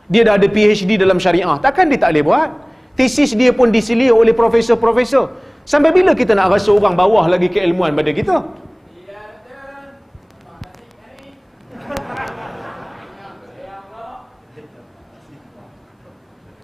Dia dah ada PhD dalam syariah. Takkan dia tak boleh buat? Tesis dia pun disilir oleh profesor-profesor. Sampai bila kita nak rasa orang bawah lagi keilmuan pada kita?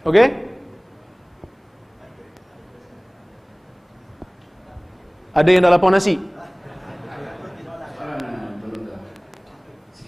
Okey? Ada yang dah lapar nasi?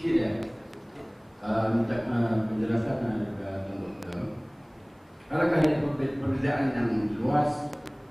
Ya. Uh, minta uh, penjelasan uh, dekat Tuan Doktor. Ada perbezaan yang luas,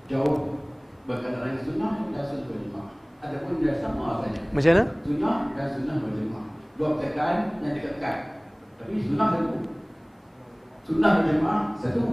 jauh berkaitan dengan sunnah dan sunnah berjemaah? Adapun dia sama saja. Macam mana? Sunnah dan sunnah berjemaah. Dua perkataan yang dekat-dekat. Tapi sunnah satu. Sunnah berjemaah satu.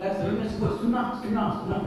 Dan selalunya sebut sunnah, sunnah, sunnah.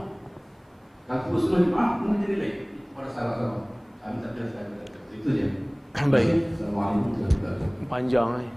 Kalau sebut sunnah berjemaah, mungkin jadi lain. Pada salah-salah. Kami tak jelaskan. Itu je. Baik. Panjang eh.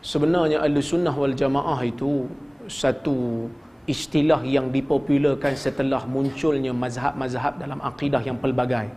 Sebenarnya ahli sunnah wal jamaah itu satu istilah yang dipopularkan setelah munculnya mazhab-mazhab dalam akidah yang pelbagai.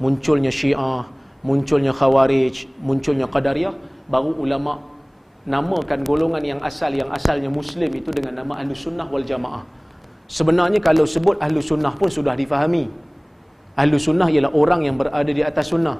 Munculnya Syiah, munculnya Khawarij, munculnya Qadariyah, baru ulama namakan golongan yang asal yang asalnya Muslim itu dengan nama ahli sunnah wal jamaah. Sebenarnya kalau sebut ahli sunnah pun sudah difahami. Ahli sunnah ialah orang yang berada di atas sunnah.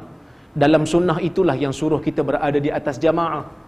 Dalam sunnah itulah yang suruh kita berada di atas jamaah.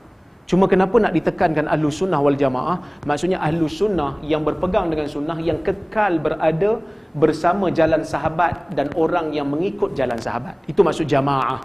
Cuma kenapa nak ditekankan ahlu sunnah wal jamaah? Maksudnya ahlu sunnah yang berpegang dengan sunnah yang kekal berada bersama jalan sahabat dan orang yang mengikut jalan sahabat. Itu maksud jamaah.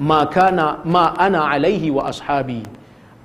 Makana ma ana alaihi wa ashabi.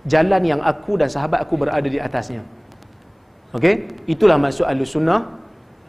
Jalan yang aku dan sahabat aku berada di atasnya. Okey? Itulah maksud ahlu sunnah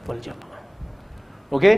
wal jamaah. Okey?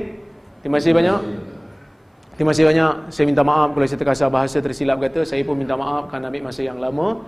Terima kasih banyak. Terima kasih banyak. Saya minta maaf kalau saya terkasar bahasa tersilap kata. Saya pun minta maaf kerana ambil masa yang lama.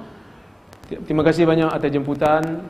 Terima kasih banyak atas jemputan.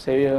Saya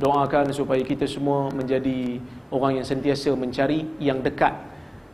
doakan supaya kita semua menjadi orang yang sentiasa mencari yang dekat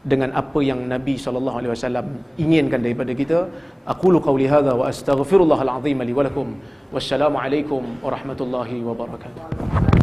dengan apa yang Nabi sallallahu alaihi wasallam inginkan daripada kita. Aqulu qawli hadha wa astaghfirullahal azim li wa lakum. Wassalamu alaikum warahmatullahi wabarakatuh.